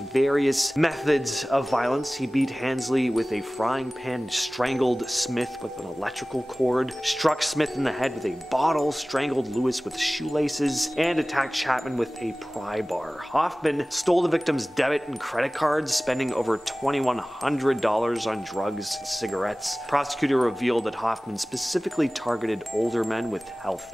various methods of violence. He beat Hensley with a frying pan, strangled Smith with an electrical cord, struck Smith in the head with a bottle, strangled Lewis with shoelaces, and attacked Chapman with a pry bar. Hoffman stole the victim's debit and credit cards, spending over $2,100 on drugs and cigarettes. Prosecutor revealed that Hoffman specifically targeted older men with health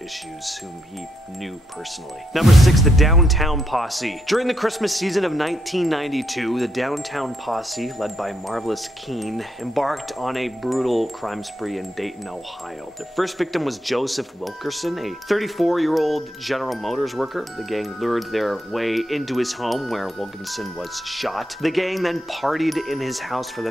issues whom he knew personally. Number 6. The Downtown Posse During the Christmas season of 1992, the Downtown Posse, led by Marvelous Keene, embarked on a brutal crime spree in Dayton, Ohio. Their first victim was Joseph Wilkerson, a 34-year-old General Motors worker. The gang lured their way into his home where Wilkerson was shot. The gang then partied in his house for the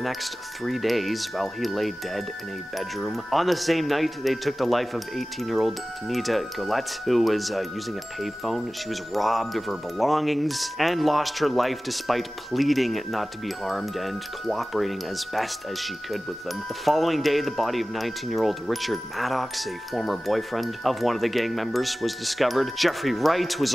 next three days while he lay dead in a bedroom. On the same night, they took the life of 18-year-old Danita Gullette, who was uh, using a payphone. She was robbed of her belongings and lost her life despite pleading not to be harmed and cooperating as best as she could with them. The following day, the body of 19-year-old Richard Maddox, a former boyfriend of one of the gang members, was discovered. Jeffrey Wright was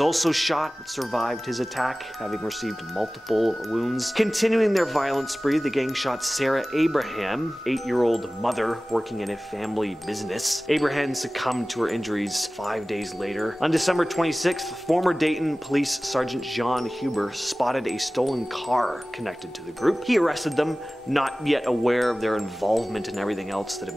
also shot but survived his attack, having received multiple wounds. Continuing their violent spree, the gang shot Sarah Abraham, eight-year-old mother working in a family business. Abraham succumbed to her injuries five days later. On December 26th, former Dayton Police Sergeant John Huber spotted a stolen car connected to the group. He arrested them, not yet aware of their involvement in everything else that had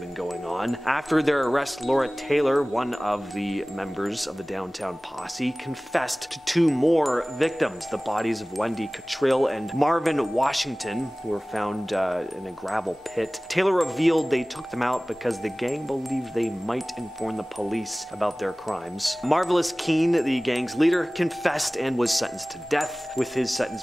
been going on. After their arrest, Laura Taylor, one of the members of the downtown posse, confessed to two more victims, the bodies of Wendy Cottrill and Marvin Washington, who were found uh, in a gravel pit. Taylor revealed they took them out because the gang believed they might inform the police about their crimes. Marvelous Keene, the gang's leader, confessed and was sentenced to death, with his sentence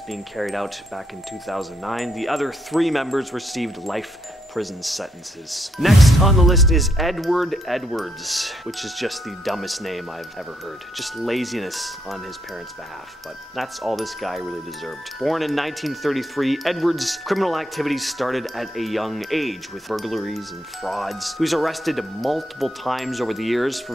being carried out back in 2009. The other three members received life prison sentences. Next on the list is Edward Edwards, which is just the dumbest name I've ever heard. Just laziness on his parents' behalf, but that's all this guy really deserved. Born in 1933, Edwards' criminal activities started at a young age with burglaries and frauds. He was arrested multiple times over the years for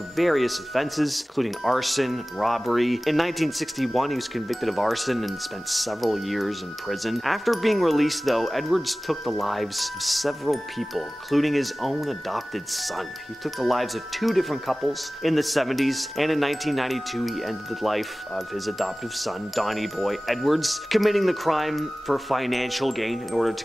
various offenses, including arson, robbery. In 1961, he was convicted of arson and spent several years in prison. After being released, though, Edwards took the lives of several several people, including his own adopted son. He took the lives of two different couples in the 70s, and in 1992 he ended the life of his adoptive son, Donnie Boy Edwards, committing the crime for financial gain in order to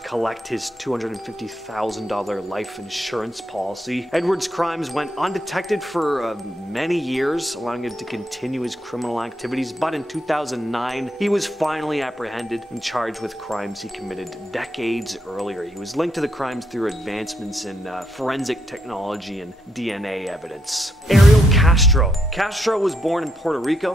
collect his $250,000 life insurance policy. Edwards' crimes went undetected for uh, many years, allowing him to continue his criminal activities, but in 2009 he was finally apprehended and charged with crimes he committed decades earlier. He was linked to the crimes through advancements in uh, forensic technology and DNA evidence. Ariel Castro. Castro was born in Puerto Rico,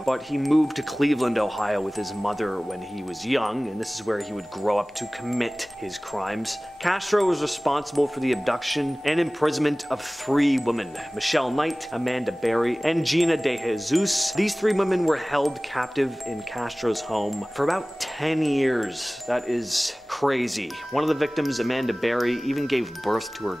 but he moved to Cleveland, Ohio with his mother when he was young, and this is where he would grow up to commit his crimes. Castro was responsible for the abduction and imprisonment of three women, Michelle Knight, Amanda Berry, and Gina De Jesus. These three women were held captive in Castro's home for about 10 years. That is crazy. One of the victims, Amanda Berry, even gave birth to her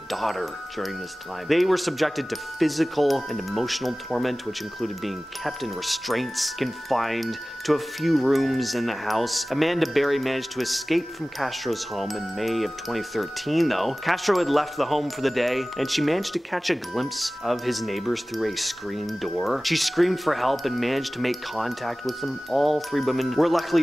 daughter during this time. They were subjected to physical and emotional torment, which included being kept in restraints, confined to a few rooms in the house. Amanda Berry managed to escape from Castro's home in May of 2013, though. Castro had left the home for the day, and she managed to catch a glimpse of his neighbors through a screen door. She screamed for help and managed to make contact with them. All three women were luckily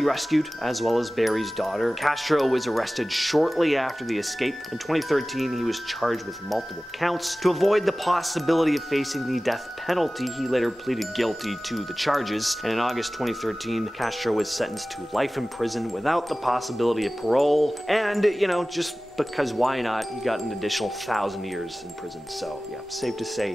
rescued, as well as Berry's daughter. Castro was arrested shortly after the escape. In 2013, he was charged with multiple counts. To avoid the possibility of facing the death penalty, he later pleaded guilty to the charges, and in August 2013, Castro was sentenced to life in prison without the possibility of parole, and, you know, just because why not? He got an additional thousand years in prison. So, yeah, safe to say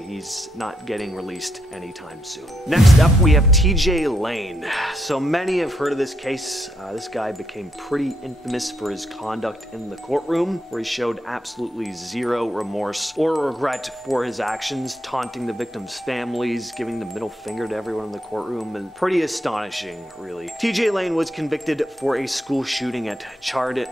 he's not getting released anytime soon. Next up, we have TJ Lane. So, many have heard of this case. Uh, this guy became pretty infamous for his conduct in the courtroom, where he showed absolutely zero remorse or regret for his actions, taunting the victims' families, giving the middle finger to everyone in the courtroom, and pretty astonishing, really. TJ Lane was convicted for a school shooting at Chardon,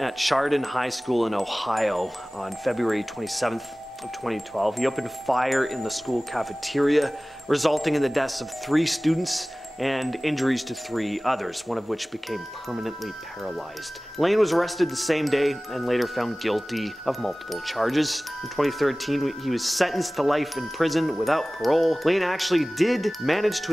at Chardon High School in Ohio Ohio on February 27th of 2012. He opened fire in the school cafeteria, resulting in the deaths of three students and injuries to three others, one of which became permanently paralyzed. Lane was arrested the same day and later found guilty of multiple charges. In 2013, he was sentenced to life in prison without parole. Lane actually did manage to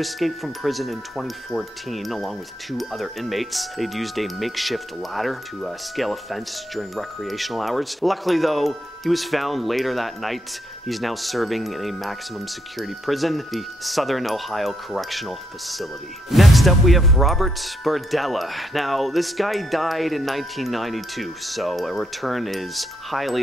escape from prison in 2014 along with two other inmates. They'd used a makeshift ladder to uh, scale a fence during recreational hours. Luckily, though, he was found later that night. He's now serving in a maximum security prison, the Southern Ohio Correctional Facility. Next up, we have Robert Berdella. Now, this guy died in 1992, so a return is highly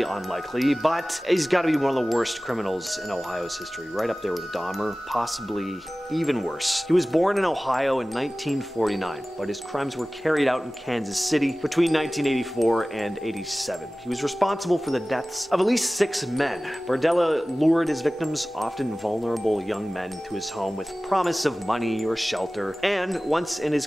unlikely, but he's got to be one of the worst criminals in Ohio's history, right up there with Dahmer, possibly even worse. He was born in Ohio in 1949, but his crimes were carried out in Kansas City between 1984 and 87. He was responsible for the deaths of at least six men. Berdella lured his victims, often vulnerable young men, to his home with promise of money or shelter, and once in his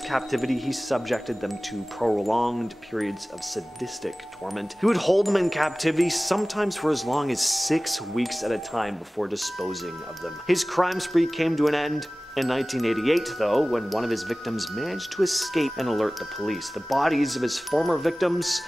captivity, he subjected them to prolonged periods of sadistic torment. He would hold them in captivity captivity, sometimes for as long as six weeks at a time before disposing of them. His crime spree came to an end in 1988, though, when one of his victims managed to escape and alert the police. The bodies of his former victims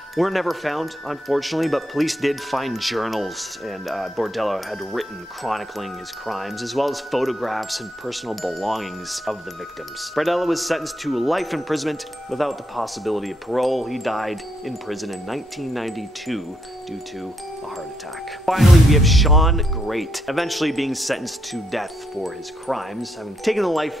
were never found, unfortunately, but police did find journals and uh, Berdella had written chronicling his crimes, as well as photographs and personal belongings of the victims. Berdella was sentenced to life imprisonment without the possibility of parole. He died in prison in 1992 due to a heart attack. Finally, we have Shawn Grate, eventually being sentenced to death for his crimes, having taken the life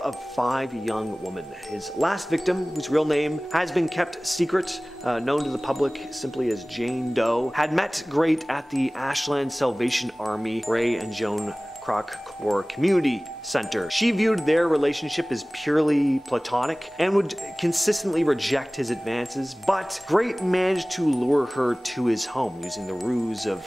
of five young women. His last victim, whose real name has been kept secret, uh, known to the public simply as Jane Doe, had met Grate at the Ashland Salvation Army, Ray and Joan Kroc Community Center. She viewed their relationship as purely platonic and would consistently reject his advances, but Grate managed to lure her to his home using the ruse of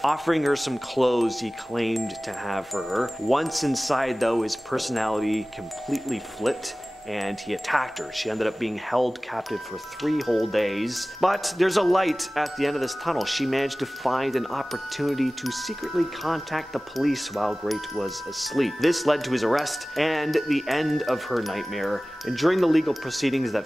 offering her some clothes he claimed to have for her. Once inside though, his personality completely flipped and he attacked her. She ended up being held captive for three whole days. But there's a light at the end of this tunnel. She managed to find an opportunity to secretly contact the police while Grate was asleep. This led to his arrest and the end of her nightmare. And during the legal proceedings that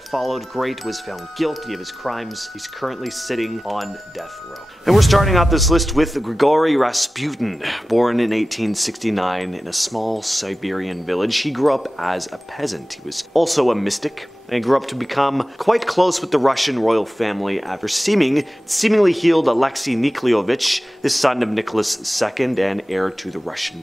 followed, Grate was found guilty of his crimes. He's currently sitting on death row. And we're starting out this list with Grigory Rasputin, born in 1869 in a small Siberian village. He grew up as a peasant. He was also a mystic, and grew up to become quite close with the Russian royal family after seeming, seemingly healed Alexei Nikolaevich, the son of Nicholas II and heir to the Russian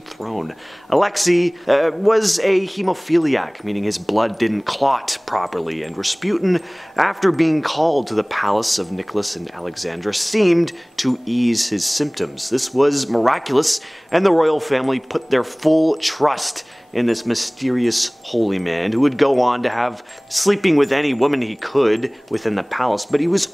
throne. Alexei uh, was a hemophiliac, meaning his blood didn't clot properly, and Rasputin, after being called to the palace of Nicholas and Alexandra, seemed to ease his symptoms. This was miraculous, and the royal family put their full trust in this mysterious holy man who would go on to have sleeping with any woman he could within the palace, but he was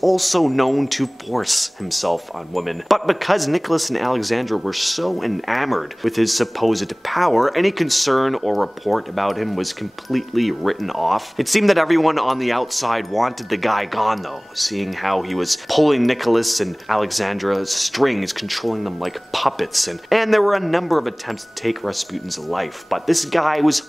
also known to force himself on women. But because Nicholas and Alexandra were so enamored with his supposed power, any concern or report about him was completely written off. It seemed that everyone on the outside wanted the guy gone though, seeing how he was pulling Nicholas and Alexandra's strings, controlling them like puppets, and, and there were a number of attempts to take Rasputin's life, but this guy was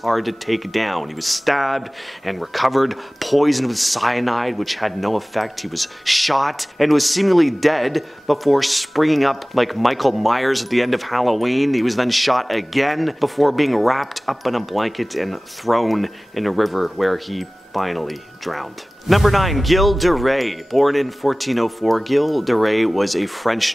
hard to take down. He was stabbed and recovered, poisoned with cyanide, which had no effect. He was shot and was seemingly dead before springing up like Michael Myers at the end of Halloween. He was then shot again before being wrapped up in a blanket and thrown in a river where he finally drowned. Number 9. Gilles de Rais. Born in 1404, Gilles de Rais was a French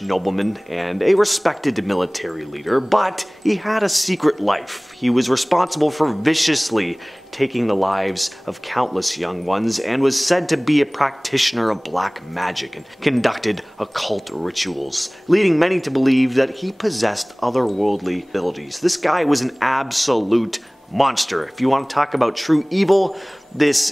nobleman and a respected military leader, but he had a secret life. He was responsible for viciously taking the lives of countless young ones and was said to be a practitioner of black magic and conducted occult rituals, leading many to believe that he possessed otherworldly abilities. This guy was an absolute monster. If you want to talk about true evil, this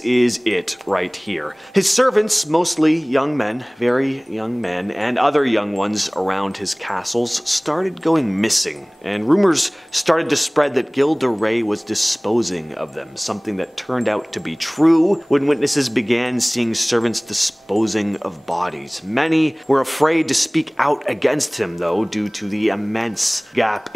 is it right here. His servants, mostly young men, very young men, and other young ones around his castles, started going missing, and rumors started to spread that Gilles de Rais was disposing of them, something that turned out to be true when witnesses began seeing servants disposing of bodies. Many were afraid to speak out against him, though, due to the immense gap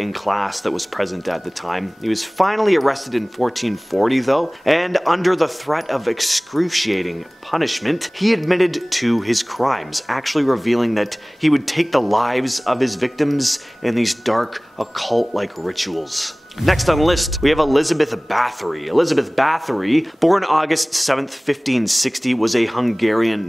in class that was present at the time. He was finally arrested in 1440, though, and under the threat of excruciating punishment, he admitted to his crimes, actually revealing that he would take the lives of his victims in these dark, occult like rituals. Next on the list, we have Elizabeth Bathory. Elizabeth Bathory, born August 7th, 1560, was a Hungarian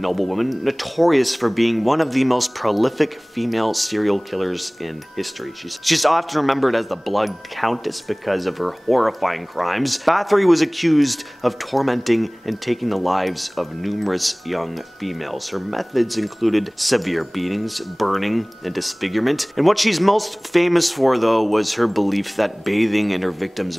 noblewoman notorious for being one of the most prolific female serial killers in history. She's, she's often remembered as the Blood Countess because of her horrifying crimes. Bathory was accused of tormenting and taking the lives of numerous young females. Her methods included severe beatings, burning, and disfigurement. And what she's most famous for, though, was her belief that bathing in her victim's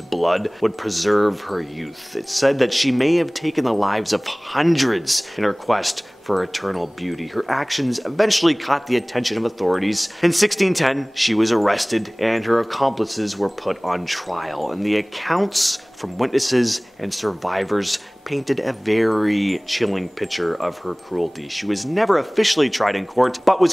blood would preserve her youth. It's said that she may have taken the lives of hundreds in her quest for eternal beauty. Her actions eventually caught the attention of authorities. In 1610, she was arrested and her accomplices were put on trial, and the accounts from witnesses and survivors painted a very chilling picture of her cruelty. She was never officially tried in court, but was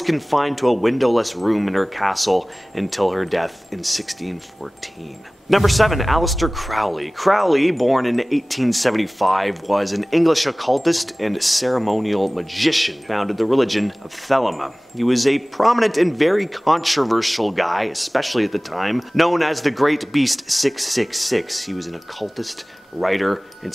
confined to a windowless room in her castle until her death in 1614. Number 7. Aleister Crowley. Crowley, born in 1875, was an English occultist and ceremonial magician, founded the religion of Thelema. He was a prominent and very controversial guy, especially at the time, known as the Great Beast 666. He was an occultist, writer, and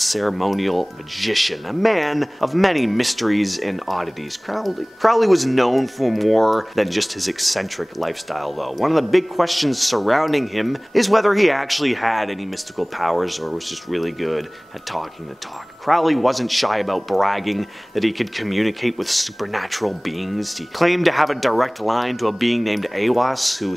ceremonial magician, a man of many mysteries and oddities. Crowley, Crowley was known for more than just his eccentric lifestyle, though. One of the big questions surrounding him is whether he actually had any mystical powers or was just really good at talking the talk. Crowley wasn't shy about bragging that he could communicate with supernatural beings. He claimed to have a direct line to a being named Aiwass, who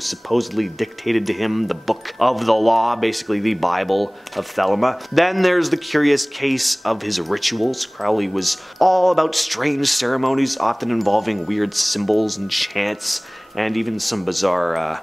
supposedly dictated to him the book of the law, basically the Bible of Thelema. Then there's the curious case of his rituals. Crowley was all about strange ceremonies, often involving weird symbols and chants, and even some bizarre uh,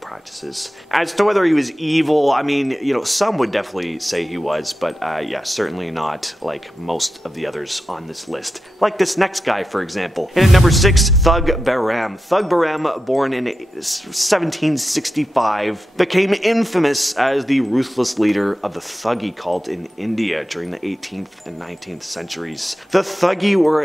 practices. As to whether he was evil, I mean, you know, some would definitely say he was, but uh, yeah, certainly not like most of the others on this list. Like this next guy, for example. And at number six, Thug Behram. Thug Behram, born in 1765, became infamous as the ruthless leader of the Thuggee cult in India during the 18th and 19th centuries. The Thuggee were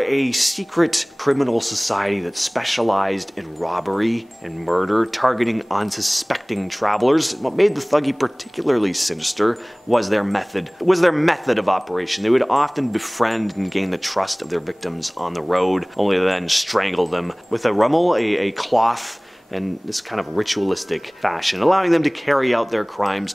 a secret criminal society that specialized in robbery and murder, targeting unsuspecting travelers. What made the Thuggee particularly sinister was their method. Was their method of operation. They would often befriend and gain the trust of their victims on the road, only to then strangle them with a rumal, a, a cloth in this kind of ritualistic fashion, allowing them to carry out their crimes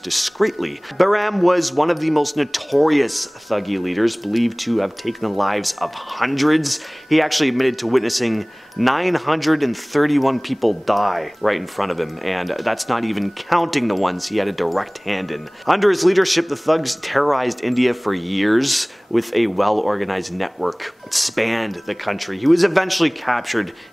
discreetly. Behram was one of the most notorious Thuggee leaders, believed to have taken the lives of hundreds. He actually admitted to witnessing 931 people die right in front of him, and that's not even counting the ones he had a direct hand in. Under his leadership, the thugs terrorized India for years with a well-organized network that spanned the country. He was eventually captured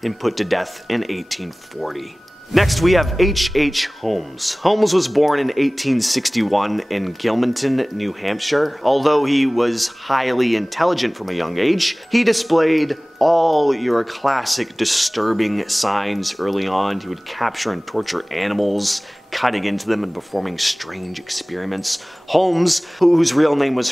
and put to death in 1840. Next, we have H. H. Holmes. Holmes was born in 1861 in Gilmanton, New Hampshire. Although he was highly intelligent from a young age, he displayed all your classic disturbing signs early on. He would capture and torture animals, cutting into them and performing strange experiments. Holmes, whose real name was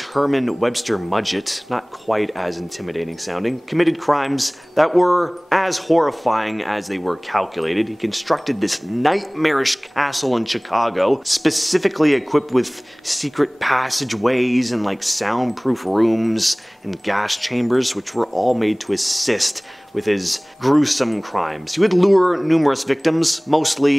Herman Webster Mudgett, not quite as intimidating sounding, committed crimes that were as horrifying as they were calculated. He constructed this nightmarish castle in Chicago, specifically equipped with secret passageways and like soundproof rooms and gas chambers, which were all made to assist with his gruesome crimes. He would lure numerous victims, mostly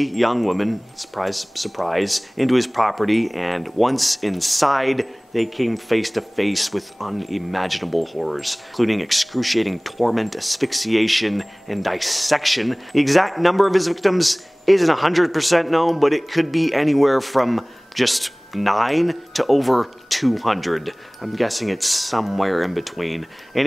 young women, surprise, surprise, into his property, and once inside, they came face to face with unimaginable horrors, including excruciating torment, asphyxiation, and dissection. The exact number of his victims isn't 100% known, but it could be anywhere from just 9 to over 200. I'm guessing it's somewhere in between. In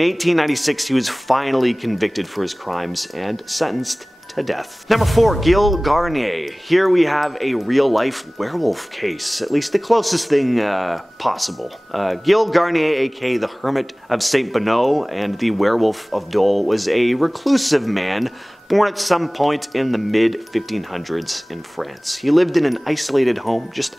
1896, he was finally convicted for his crimes and sentenced to death. Number 4. Gil Garnier. Here we have a real-life werewolf case, at least the closest thing uh, possible. Uh, Gil Garnier, aka the Hermit of St. Bonnot and the Werewolf of Dole, was a reclusive man born at some point in the mid 1500s in France. He lived in an isolated home just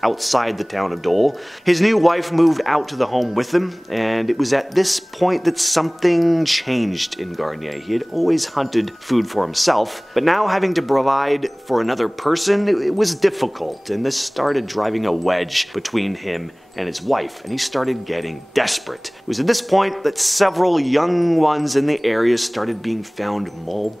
outside the town of Dole. His new wife moved out to the home with him, and it was at this point that something changed in Garnier. He had always hunted food for himself, but now having to provide for another person, it was difficult, and this started driving a wedge between him and his wife, and he started getting desperate. It was at this point that several young ones in the area started being found mauled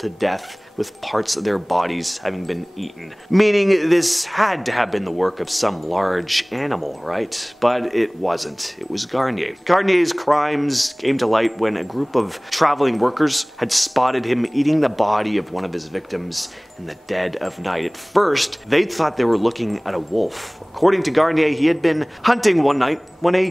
to death with parts of their bodies having been eaten. Meaning this had to have been the work of some large animal, right? But it wasn't. It was Garnier. Garnier's crimes came to light when a group of traveling workers had spotted him eating the body of one of his victims in the dead of night. At first, they thought they were looking at a wolf. According to Garnier, he had been hunting one night when a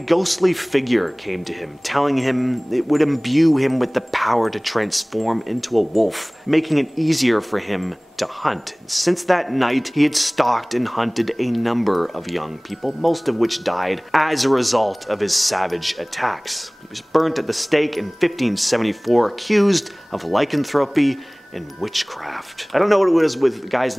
ghostly figure came to him, telling him it would imbue him with the power to transform into a wolf, making it easy easier for him to hunt. Since that night, he had stalked and hunted a number of young people, most of which died as a result of his savage attacks. He was burnt at the stake in 1574, accused of lycanthropy and witchcraft. I don't know what it was with guys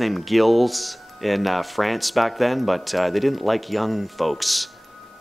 named Gilles in uh, France back then, but uh, they didn't like young folks,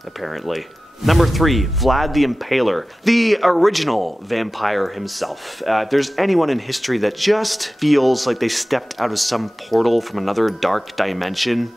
apparently. Number three, Vlad the Impaler, the original vampire himself. Uh, if there's anyone in history that just feels like they stepped out of some portal from another dark dimension,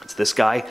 it's this guy.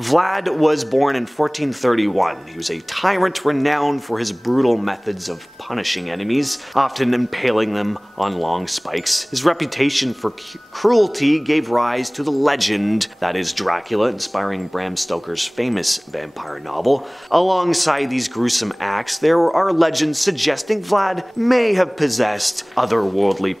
Vlad was born in 1431. He was a tyrant renowned for his brutal methods of punishing enemies, often impaling them on long spikes. His reputation for cruelty gave rise to the legend that is Dracula, inspiring Bram Stoker's famous vampire novel. Alongside these gruesome acts, there are legends suggesting Vlad may have possessed otherworldly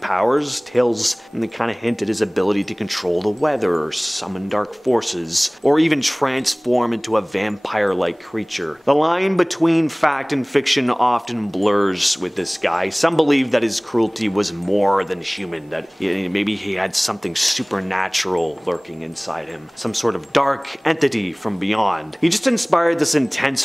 powers. Tales that kind of hint at his ability to control the weather, summon dark forces, or even transform into a vampire-like creature. The line between fact and fiction often blurs with this guy. Some believe that his cruelty was more than human, that maybe he had something supernatural lurking inside him, some sort of dark entity from beyond. He just inspired this intense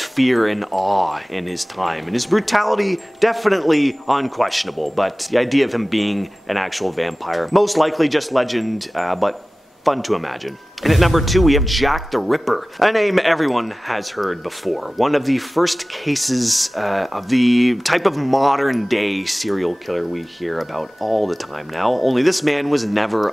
fear and awe in his time, and his brutality definitely unquestionable, but the idea of him being an actual vampire, most likely just legend, uh, but fun to imagine. And at number two, we have Jack the Ripper, a name everyone has heard before. One of the first cases uh, of the type of modern day serial killer we hear about all the time now, only this man was never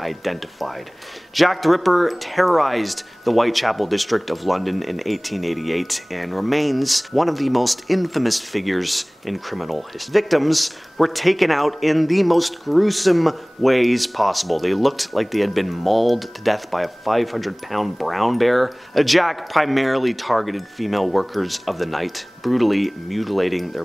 identified. Jack the Ripper terrorized the Whitechapel district of London in 1888 and remains one of the most infamous figures in criminal history. Victims were taken out in the most gruesome ways possible. They looked like they had been mauled to death by a 500 pound brown bear. Jack primarily targeted female workers of the night, brutally mutilating their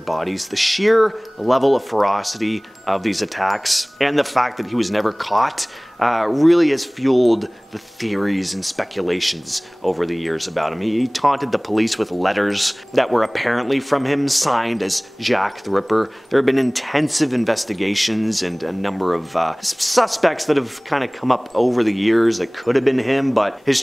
bodies. The sheer level of ferocity of these attacks and the fact that he was never caught uh, really has fueled the theories and speculations over the years about him. He, he taunted the police with letters that were apparently from him, signed as Jack the Ripper. There have been intensive investigations and a number of uh, suspects that have kind of come up over the years that could have been him, but his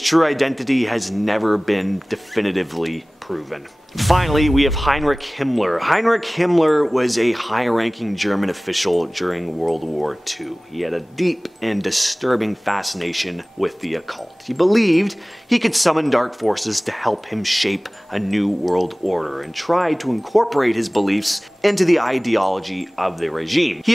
true identity has never been definitively proven. Finally, we have Heinrich Himmler. Heinrich Himmler was a high-ranking German official during World War II. He had a deep and disturbing fascination with the occult. He believed he could summon dark forces to help him shape a new world order and try to incorporate his beliefs into the ideology of the regime. He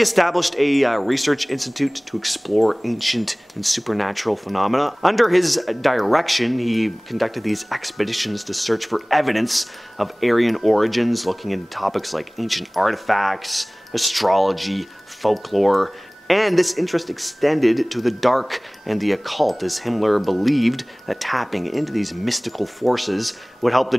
established a uh, research institute to explore ancient and supernatural phenomena. Under his direction, he conducted these expeditions to search for evidence of Aryan origins, looking into topics like ancient artifacts, astrology, folklore, and this interest extended to the dark and the occult, as Himmler believed that tapping into these mystical forces would help the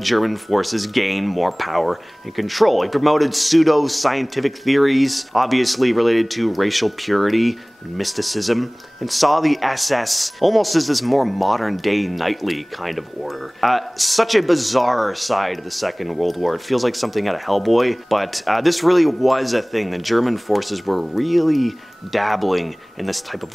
German forces gain more power and control. He promoted pseudo-scientific theories, obviously related to racial purity and mysticism, and saw the SS almost as this more modern-day knightly kind of order. Uh, such a bizarre side of the Second World War. It feels like something out of Hellboy, but uh, this really was a thing. The German forces were really dabbling in this type of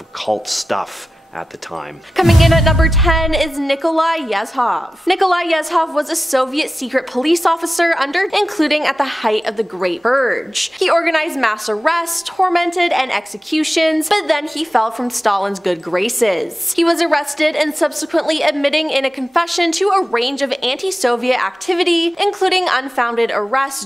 occult stuff at the time. Coming in at number 10 is Nikolai Yezhov. Nikolai Yezhov was a Soviet secret police officer under including at the height of the Great Purge. He organized mass arrests, tormented, and executions, but then he fell from Stalin's good graces. He was arrested and subsequently admitting in a confession to a range of anti-Soviet activity, including unfounded arrests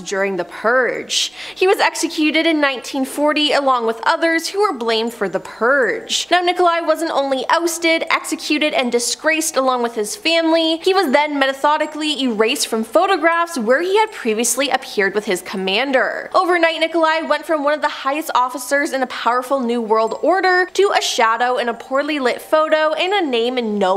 during the Purge. He was executed in 1940 along with others who were blamed for the Purge. Now Nikolai wasn't only ousted, executed, and disgraced along with his family. He was then methodically erased from photographs where he had previously appeared with his commander. Overnight, Nikolai went from one of the highest officers in a powerful New World Order to a shadow in a poorly lit photo and a name no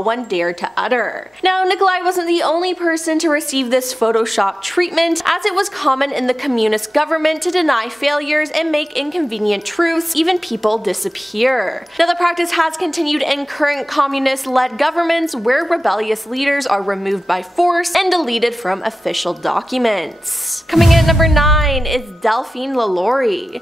one dared to utter. Now, Nikolai wasn't the only person to receive this Photoshop treatment, as it was common in the communist government to deny failures and make inconvenient truths even people disappear. Now, the practice has continued current communist-led governments where rebellious leaders are removed by force and deleted from official documents. Coming in at number 9 is Delphine LaLaurie.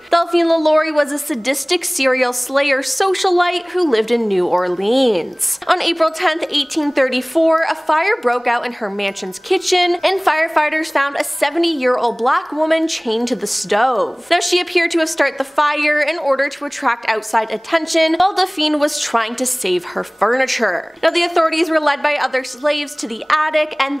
Delphine LaLaurie was a sadistic serial slayer socialite who lived in New Orleans. On April 10, 1834, a fire broke out in her mansion's kitchen and firefighters found a 70-year-old black woman chained to the stove. Now she appeared to have started the fire in order to attract outside attention while Delphine was trying to save her furniture. Now the authorities were led by other slaves to the attic and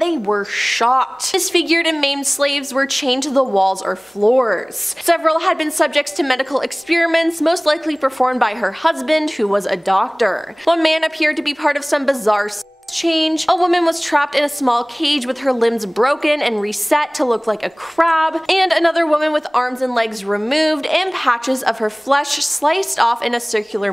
they were shocked. Disfigured and maimed slaves were chained to the walls or floors. Several had been subjects to medical experiments, most likely performed by her husband, who was a doctor. One man appeared to be part of some bizarre change, a woman was trapped in a small cage with her limbs broken and reset to look like a crab, and another woman with arms and legs removed and patches of her flesh sliced off in a circular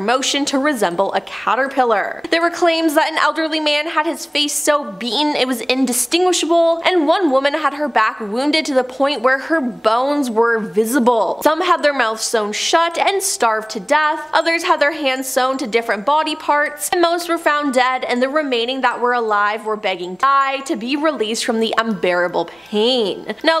motion to resemble a caterpillar. There were claims that an elderly man had his face so beaten it was indistinguishable, and one woman had her back wounded to the point where her bones were visible. Some had their mouths sewn shut and starved to death, others had their hands sewn to different body parts, and most were found dead and the remaining that were alive were begging die to be released from the unbearable pain. Now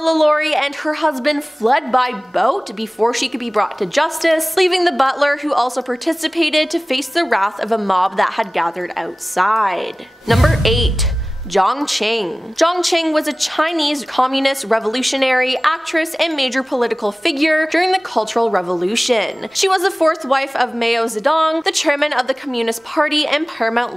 LaLaurie and her husband fled by boat before she could be brought to justice, leaving the butler who also participated to face the wrath of a mob that had gathered outside. Number 8. Jiang Qing. Jiang Qing was a Chinese communist revolutionary, actress, and major political figure during the Cultural Revolution. She was the fourth wife of Mao Zedong, the chairman of the Communist Party and paramount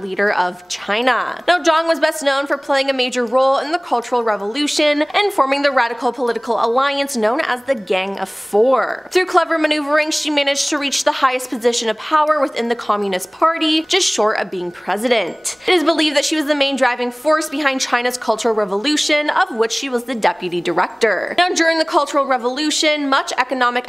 leader of China. Now Jiang was best known for playing a major role in the Cultural Revolution and forming the radical political alliance known as the Gang of Four. Through clever maneuvering, she managed to reach the highest position of power within the Communist Party, just short of being president. It is believed that she was the main driving force force behind China's Cultural Revolution, of which she was the deputy director. Now during the Cultural Revolution, much economic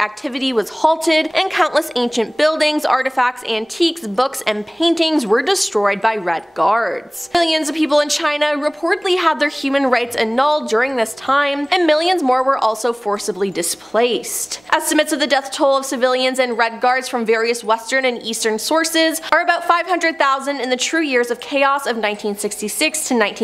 activity was halted and countless ancient buildings, artifacts, antiques, books, and paintings were destroyed by Red Guards. Millions of people in China reportedly had their human rights annulled during this time, and millions more were also forcibly displaced. Estimates of the death toll of civilians and Red Guards from various Western and Eastern sources are about 500,000 in the true years of chaos of 1966 to 19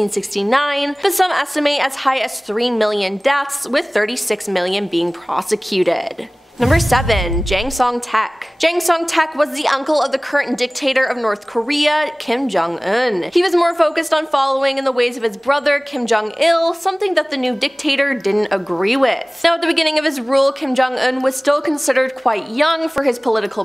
1969, but some estimate as high as 3 million deaths, with 36 million being prosecuted. Number 7. Jang Song-taek Jang Song-taek was the uncle of the current dictator of North Korea, Kim Jong-un. He was more focused on following in the ways of his brother, Kim Jong-il, something that the new dictator didn't agree with. Now at the beginning of his rule, Kim Jong-un was still considered quite young for his political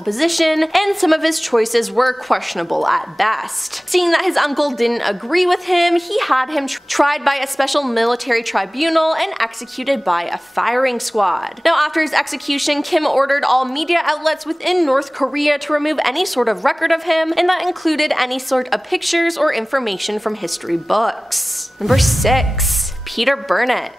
position, and some of his choices were questionable at best. Seeing that his uncle didn't agree with him, he had him tr tried by a special military tribunal and executed by a firing squad. Now after his execution, Kim ordered all media outlets within North Korea to remove any sort of record of him, and that included any sort of pictures or information from history books. Number 6. Peter Burnett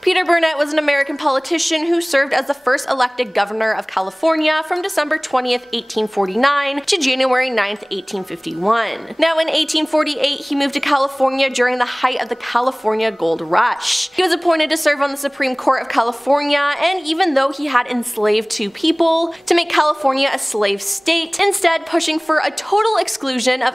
Peter Burnett was an American politician who served as the first elected governor of California from December 20th, 1849 to January 9th, 1851. Now in 1848 he moved to California during the height of the California Gold Rush. He was appointed to serve on the Supreme Court of California and even though he had enslaved two people, to make California a slave state, instead pushing for a total exclusion of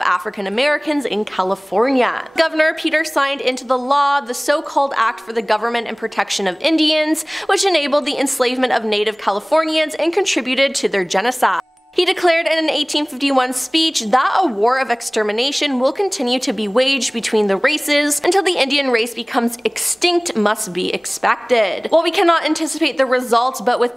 African Americans in California. Governor Peter signed into the law the so-called Act for the Government and Protection protection of Indians, which enabled the enslavement of native Californians and contributed to their genocide. He declared in an 1851 speech that a war of extermination will continue to be waged between the races until the Indian race becomes extinct must be expected. While we cannot anticipate the results but with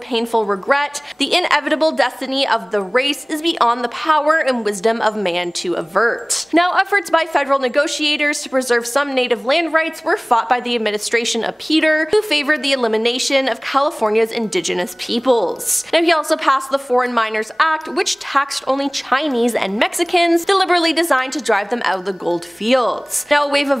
painful regret, the inevitable destiny of the race is beyond the power and wisdom of man to avert. Now efforts by federal negotiators to preserve some native land rights were fought by the administration of Peter, who favored the elimination of California's indigenous peoples. Now he also passed the Foreign Miners Act which taxed only Chinese and Mexicans, deliberately designed to drive them out of the gold fields. Now a wave of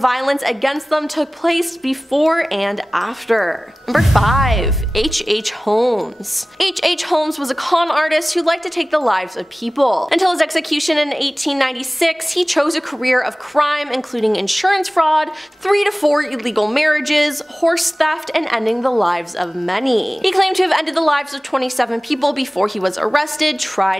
violence against them took place before and after. Number 5. H.H. H. Holmes H.H. H. Holmes was a con artist who liked to take the lives of people. Until his execution in 1896, he chose a career of crime including insurance fraud, 3 to 4 illegal marriages, horse theft, and ending the lives of many. He claimed to have ended the lives of 27 people before he was arrested, tried,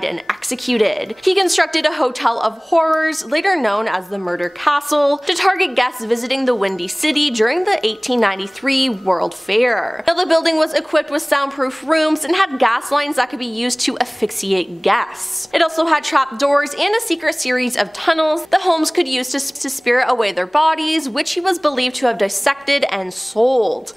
tried and executed. He constructed a hotel of horrors, later known as the Murder Castle, to target guests visiting the Windy City during the 1893 World Fair. Now the building was equipped with soundproof rooms and had gas lines that could be used to asphyxiate guests. It also had trap doors and a secret series of tunnels that Holmes could use to, to spirit away their bodies, which he was believed to have dissected and sold.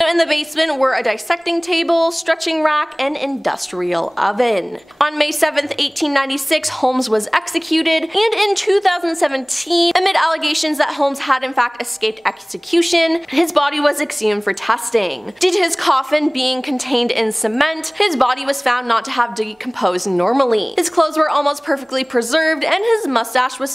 Now, in the basement were a dissecting table, stretching rack, and industrial oven. On May 7, 1896, Holmes was executed, and in 2017, amid allegations that Holmes had in fact escaped execution, his body was exhumed for testing. Due to his coffin being contained in cement, his body was found not to have decomposed normally. His clothes were almost perfectly preserved, and his mustache was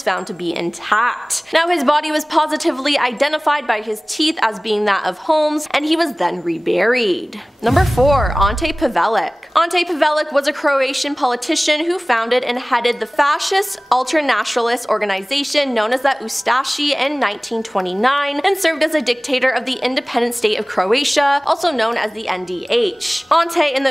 found to be intact. Now his body was positively identified by his teeth as being that of Holmes, and he was then reburied. Number 4. Ante Pavelic Ante Pavelic was a Croatian politician who founded and headed the fascist ultranationalist organization known as the Ustashi in 1929 and served as a dictator of the independent state of Croatia, also known as the NDH. Ante and the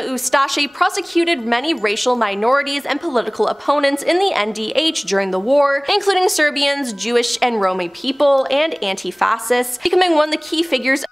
Ustashi prosecuted many racial minorities and political opponents in the NDH during the war, including Serbians, Jewish and Roma people, and anti-fascists, becoming one of the key figures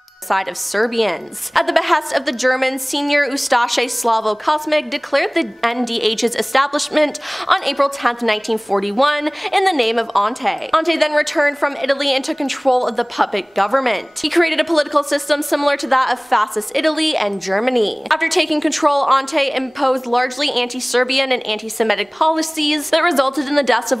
side of Serbians. At the behest of the German senior Ustaše Slavo Kosmic declared the NDH's establishment on April 10, 1941 in the name of Ante. Ante then returned from Italy and took control of the puppet government. He created a political system similar to that of fascist Italy and Germany. After taking control, Ante imposed largely anti-Serbian and anti-Semitic policies that resulted in the deaths of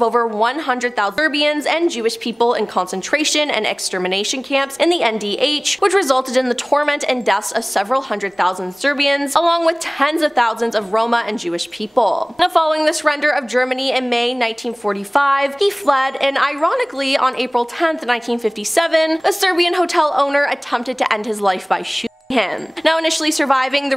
over 100,000 Serbians and Jewish people in concentration and extermination camps in the NDH, which resulted resulted in the torment and deaths of several hundred thousand Serbians, along with tens of thousands of Roma and Jewish people. Now following the surrender of Germany in May 1945, he fled and ironically on April 10, 1957, a Serbian hotel owner attempted to end his life by shooting him. Now initially surviving, the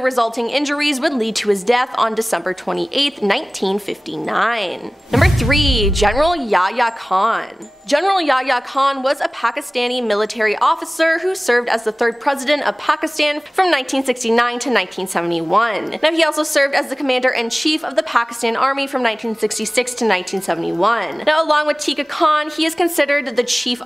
resulting injuries would lead to his death on December 28, 1959. Number 3. General Yahya Khan General Yahya Khan was a Pakistani military officer who served as the third president of Pakistan from 1969 to 1971. Now he also served as the commander-in-chief of the Pakistan Army from 1966 to 1971. Now along with Tikka Khan, he is considered the chief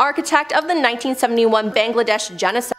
architect of the 1971 Bangladesh genocide.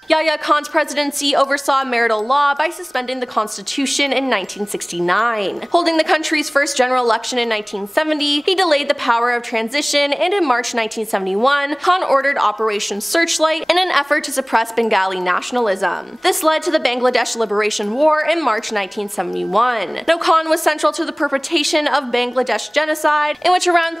Yahya Khan's presidency oversaw marital law by suspending the constitution in 1969. Holding the country's first general election in 1970, he delayed the power of transition and in March 1971, Khan ordered Operation Searchlight in an effort to suppress Bengali nationalism. This led to the Bangladesh Liberation War in March 1971. Now Khan was central to the perpetration of Bangladesh genocide, in which around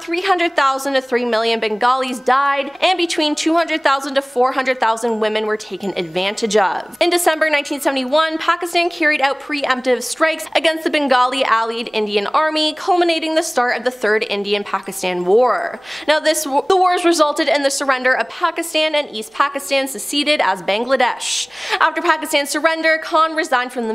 300,000 to 3 million Bengalis died and between 200,000 to 400,000 women were taken advantage of. In December 1971, Pakistan carried out preemptive strikes against the Bengali allied Indian Army, culminating the start of the Third Indian-Pakistan War. Now this the wars resulted in the surrender of Pakistan and East Pakistan seceded as Bangladesh. After Pakistan's surrender, Khan resigned from the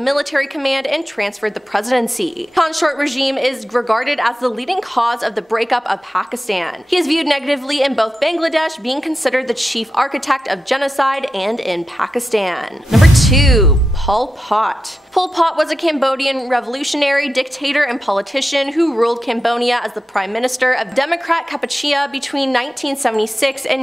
military command and transferred the presidency. Khan's short regime is regarded as the leading cause of the breakup of Pakistan. He is viewed negatively in both Bangladesh, being considered the chief architect of genocide, and in Pakistan. Number 2. Pol Pot Pol Pot was a Cambodian revolutionary, dictator, and politician who ruled Cambodia as the prime minister of Democrat Kampuchea between 1976 and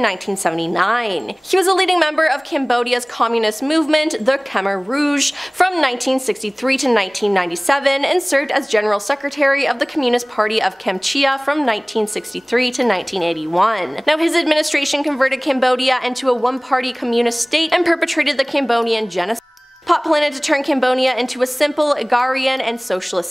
1979. He was a leading member of Cambodia's communist movement, the Khmer Rouge, from 1963 to 1997 and served as general secretary of the Communist Party of Kampuchea from 1963 to 1981. Now his administration converted Cambodia into a one-party communist state and perpetrated the Cambodian genocide. Pot planned to turn Cambodia into a simple, agrarian, and socialist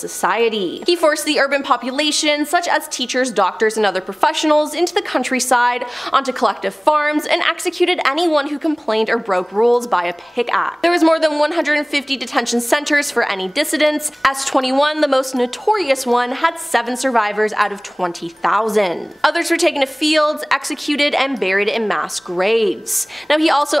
society. He forced the urban population, such as teachers, doctors, and other professionals, into the countryside, onto collective farms, and executed anyone who complained or broke rules by a pickaxe. There was more than 150 detention centers for any dissidents, S21, the most notorious one, had 7 survivors out of 20,000. Others were taken to fields, executed, and buried in mass graves. Now he also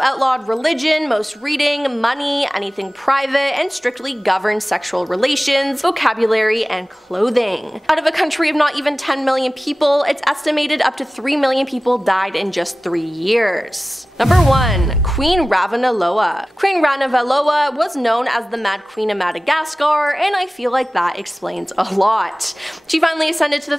outlawed religion, most reading, money, and anything private, and strictly governed sexual relations, vocabulary, and clothing. Out of a country of not even 10 million people, it's estimated up to 3 million people died in just 3 years. Number 1. Queen Ravaloa Queen Ravaloa was known as the Mad Queen of Madagascar, and I feel like that explains a lot. She finally ascended to the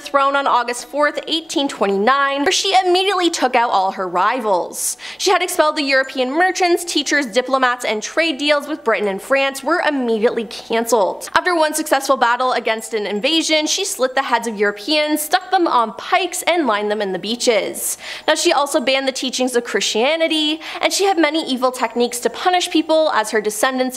throne on August 4th, 1829, where she immediately took out all her rivals. She had expelled the European merchants, teachers, diplomats, and trade deals with Britain and France were immediately cancelled. After one successful battle against an invasion, she slit the heads of Europeans, stuck them on pikes, and lined them in the beaches. Now she also banned the teachings of Christianity, and she had many evil techniques to punish people as her descendants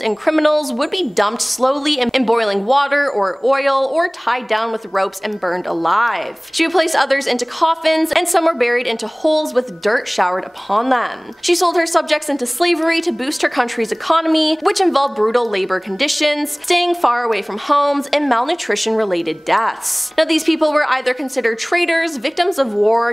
and criminals would be dumped slowly in boiling water or oil or tied down with ropes and burned alive. She would place others into coffins, and some were buried into holes with dirt showered upon them. She sold her subjects into slavery to boost her country's economy, which involved brutal labor conditions, staying far away from homes, and malnutrition related deaths. Now these people were either considered traitors, victims of war,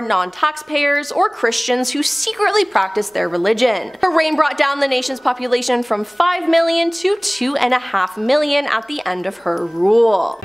non-taxpayers, or Christians who secretly practiced their religion. Her reign brought down the nation's population from 5 million to 2.5 million at the end of her rule.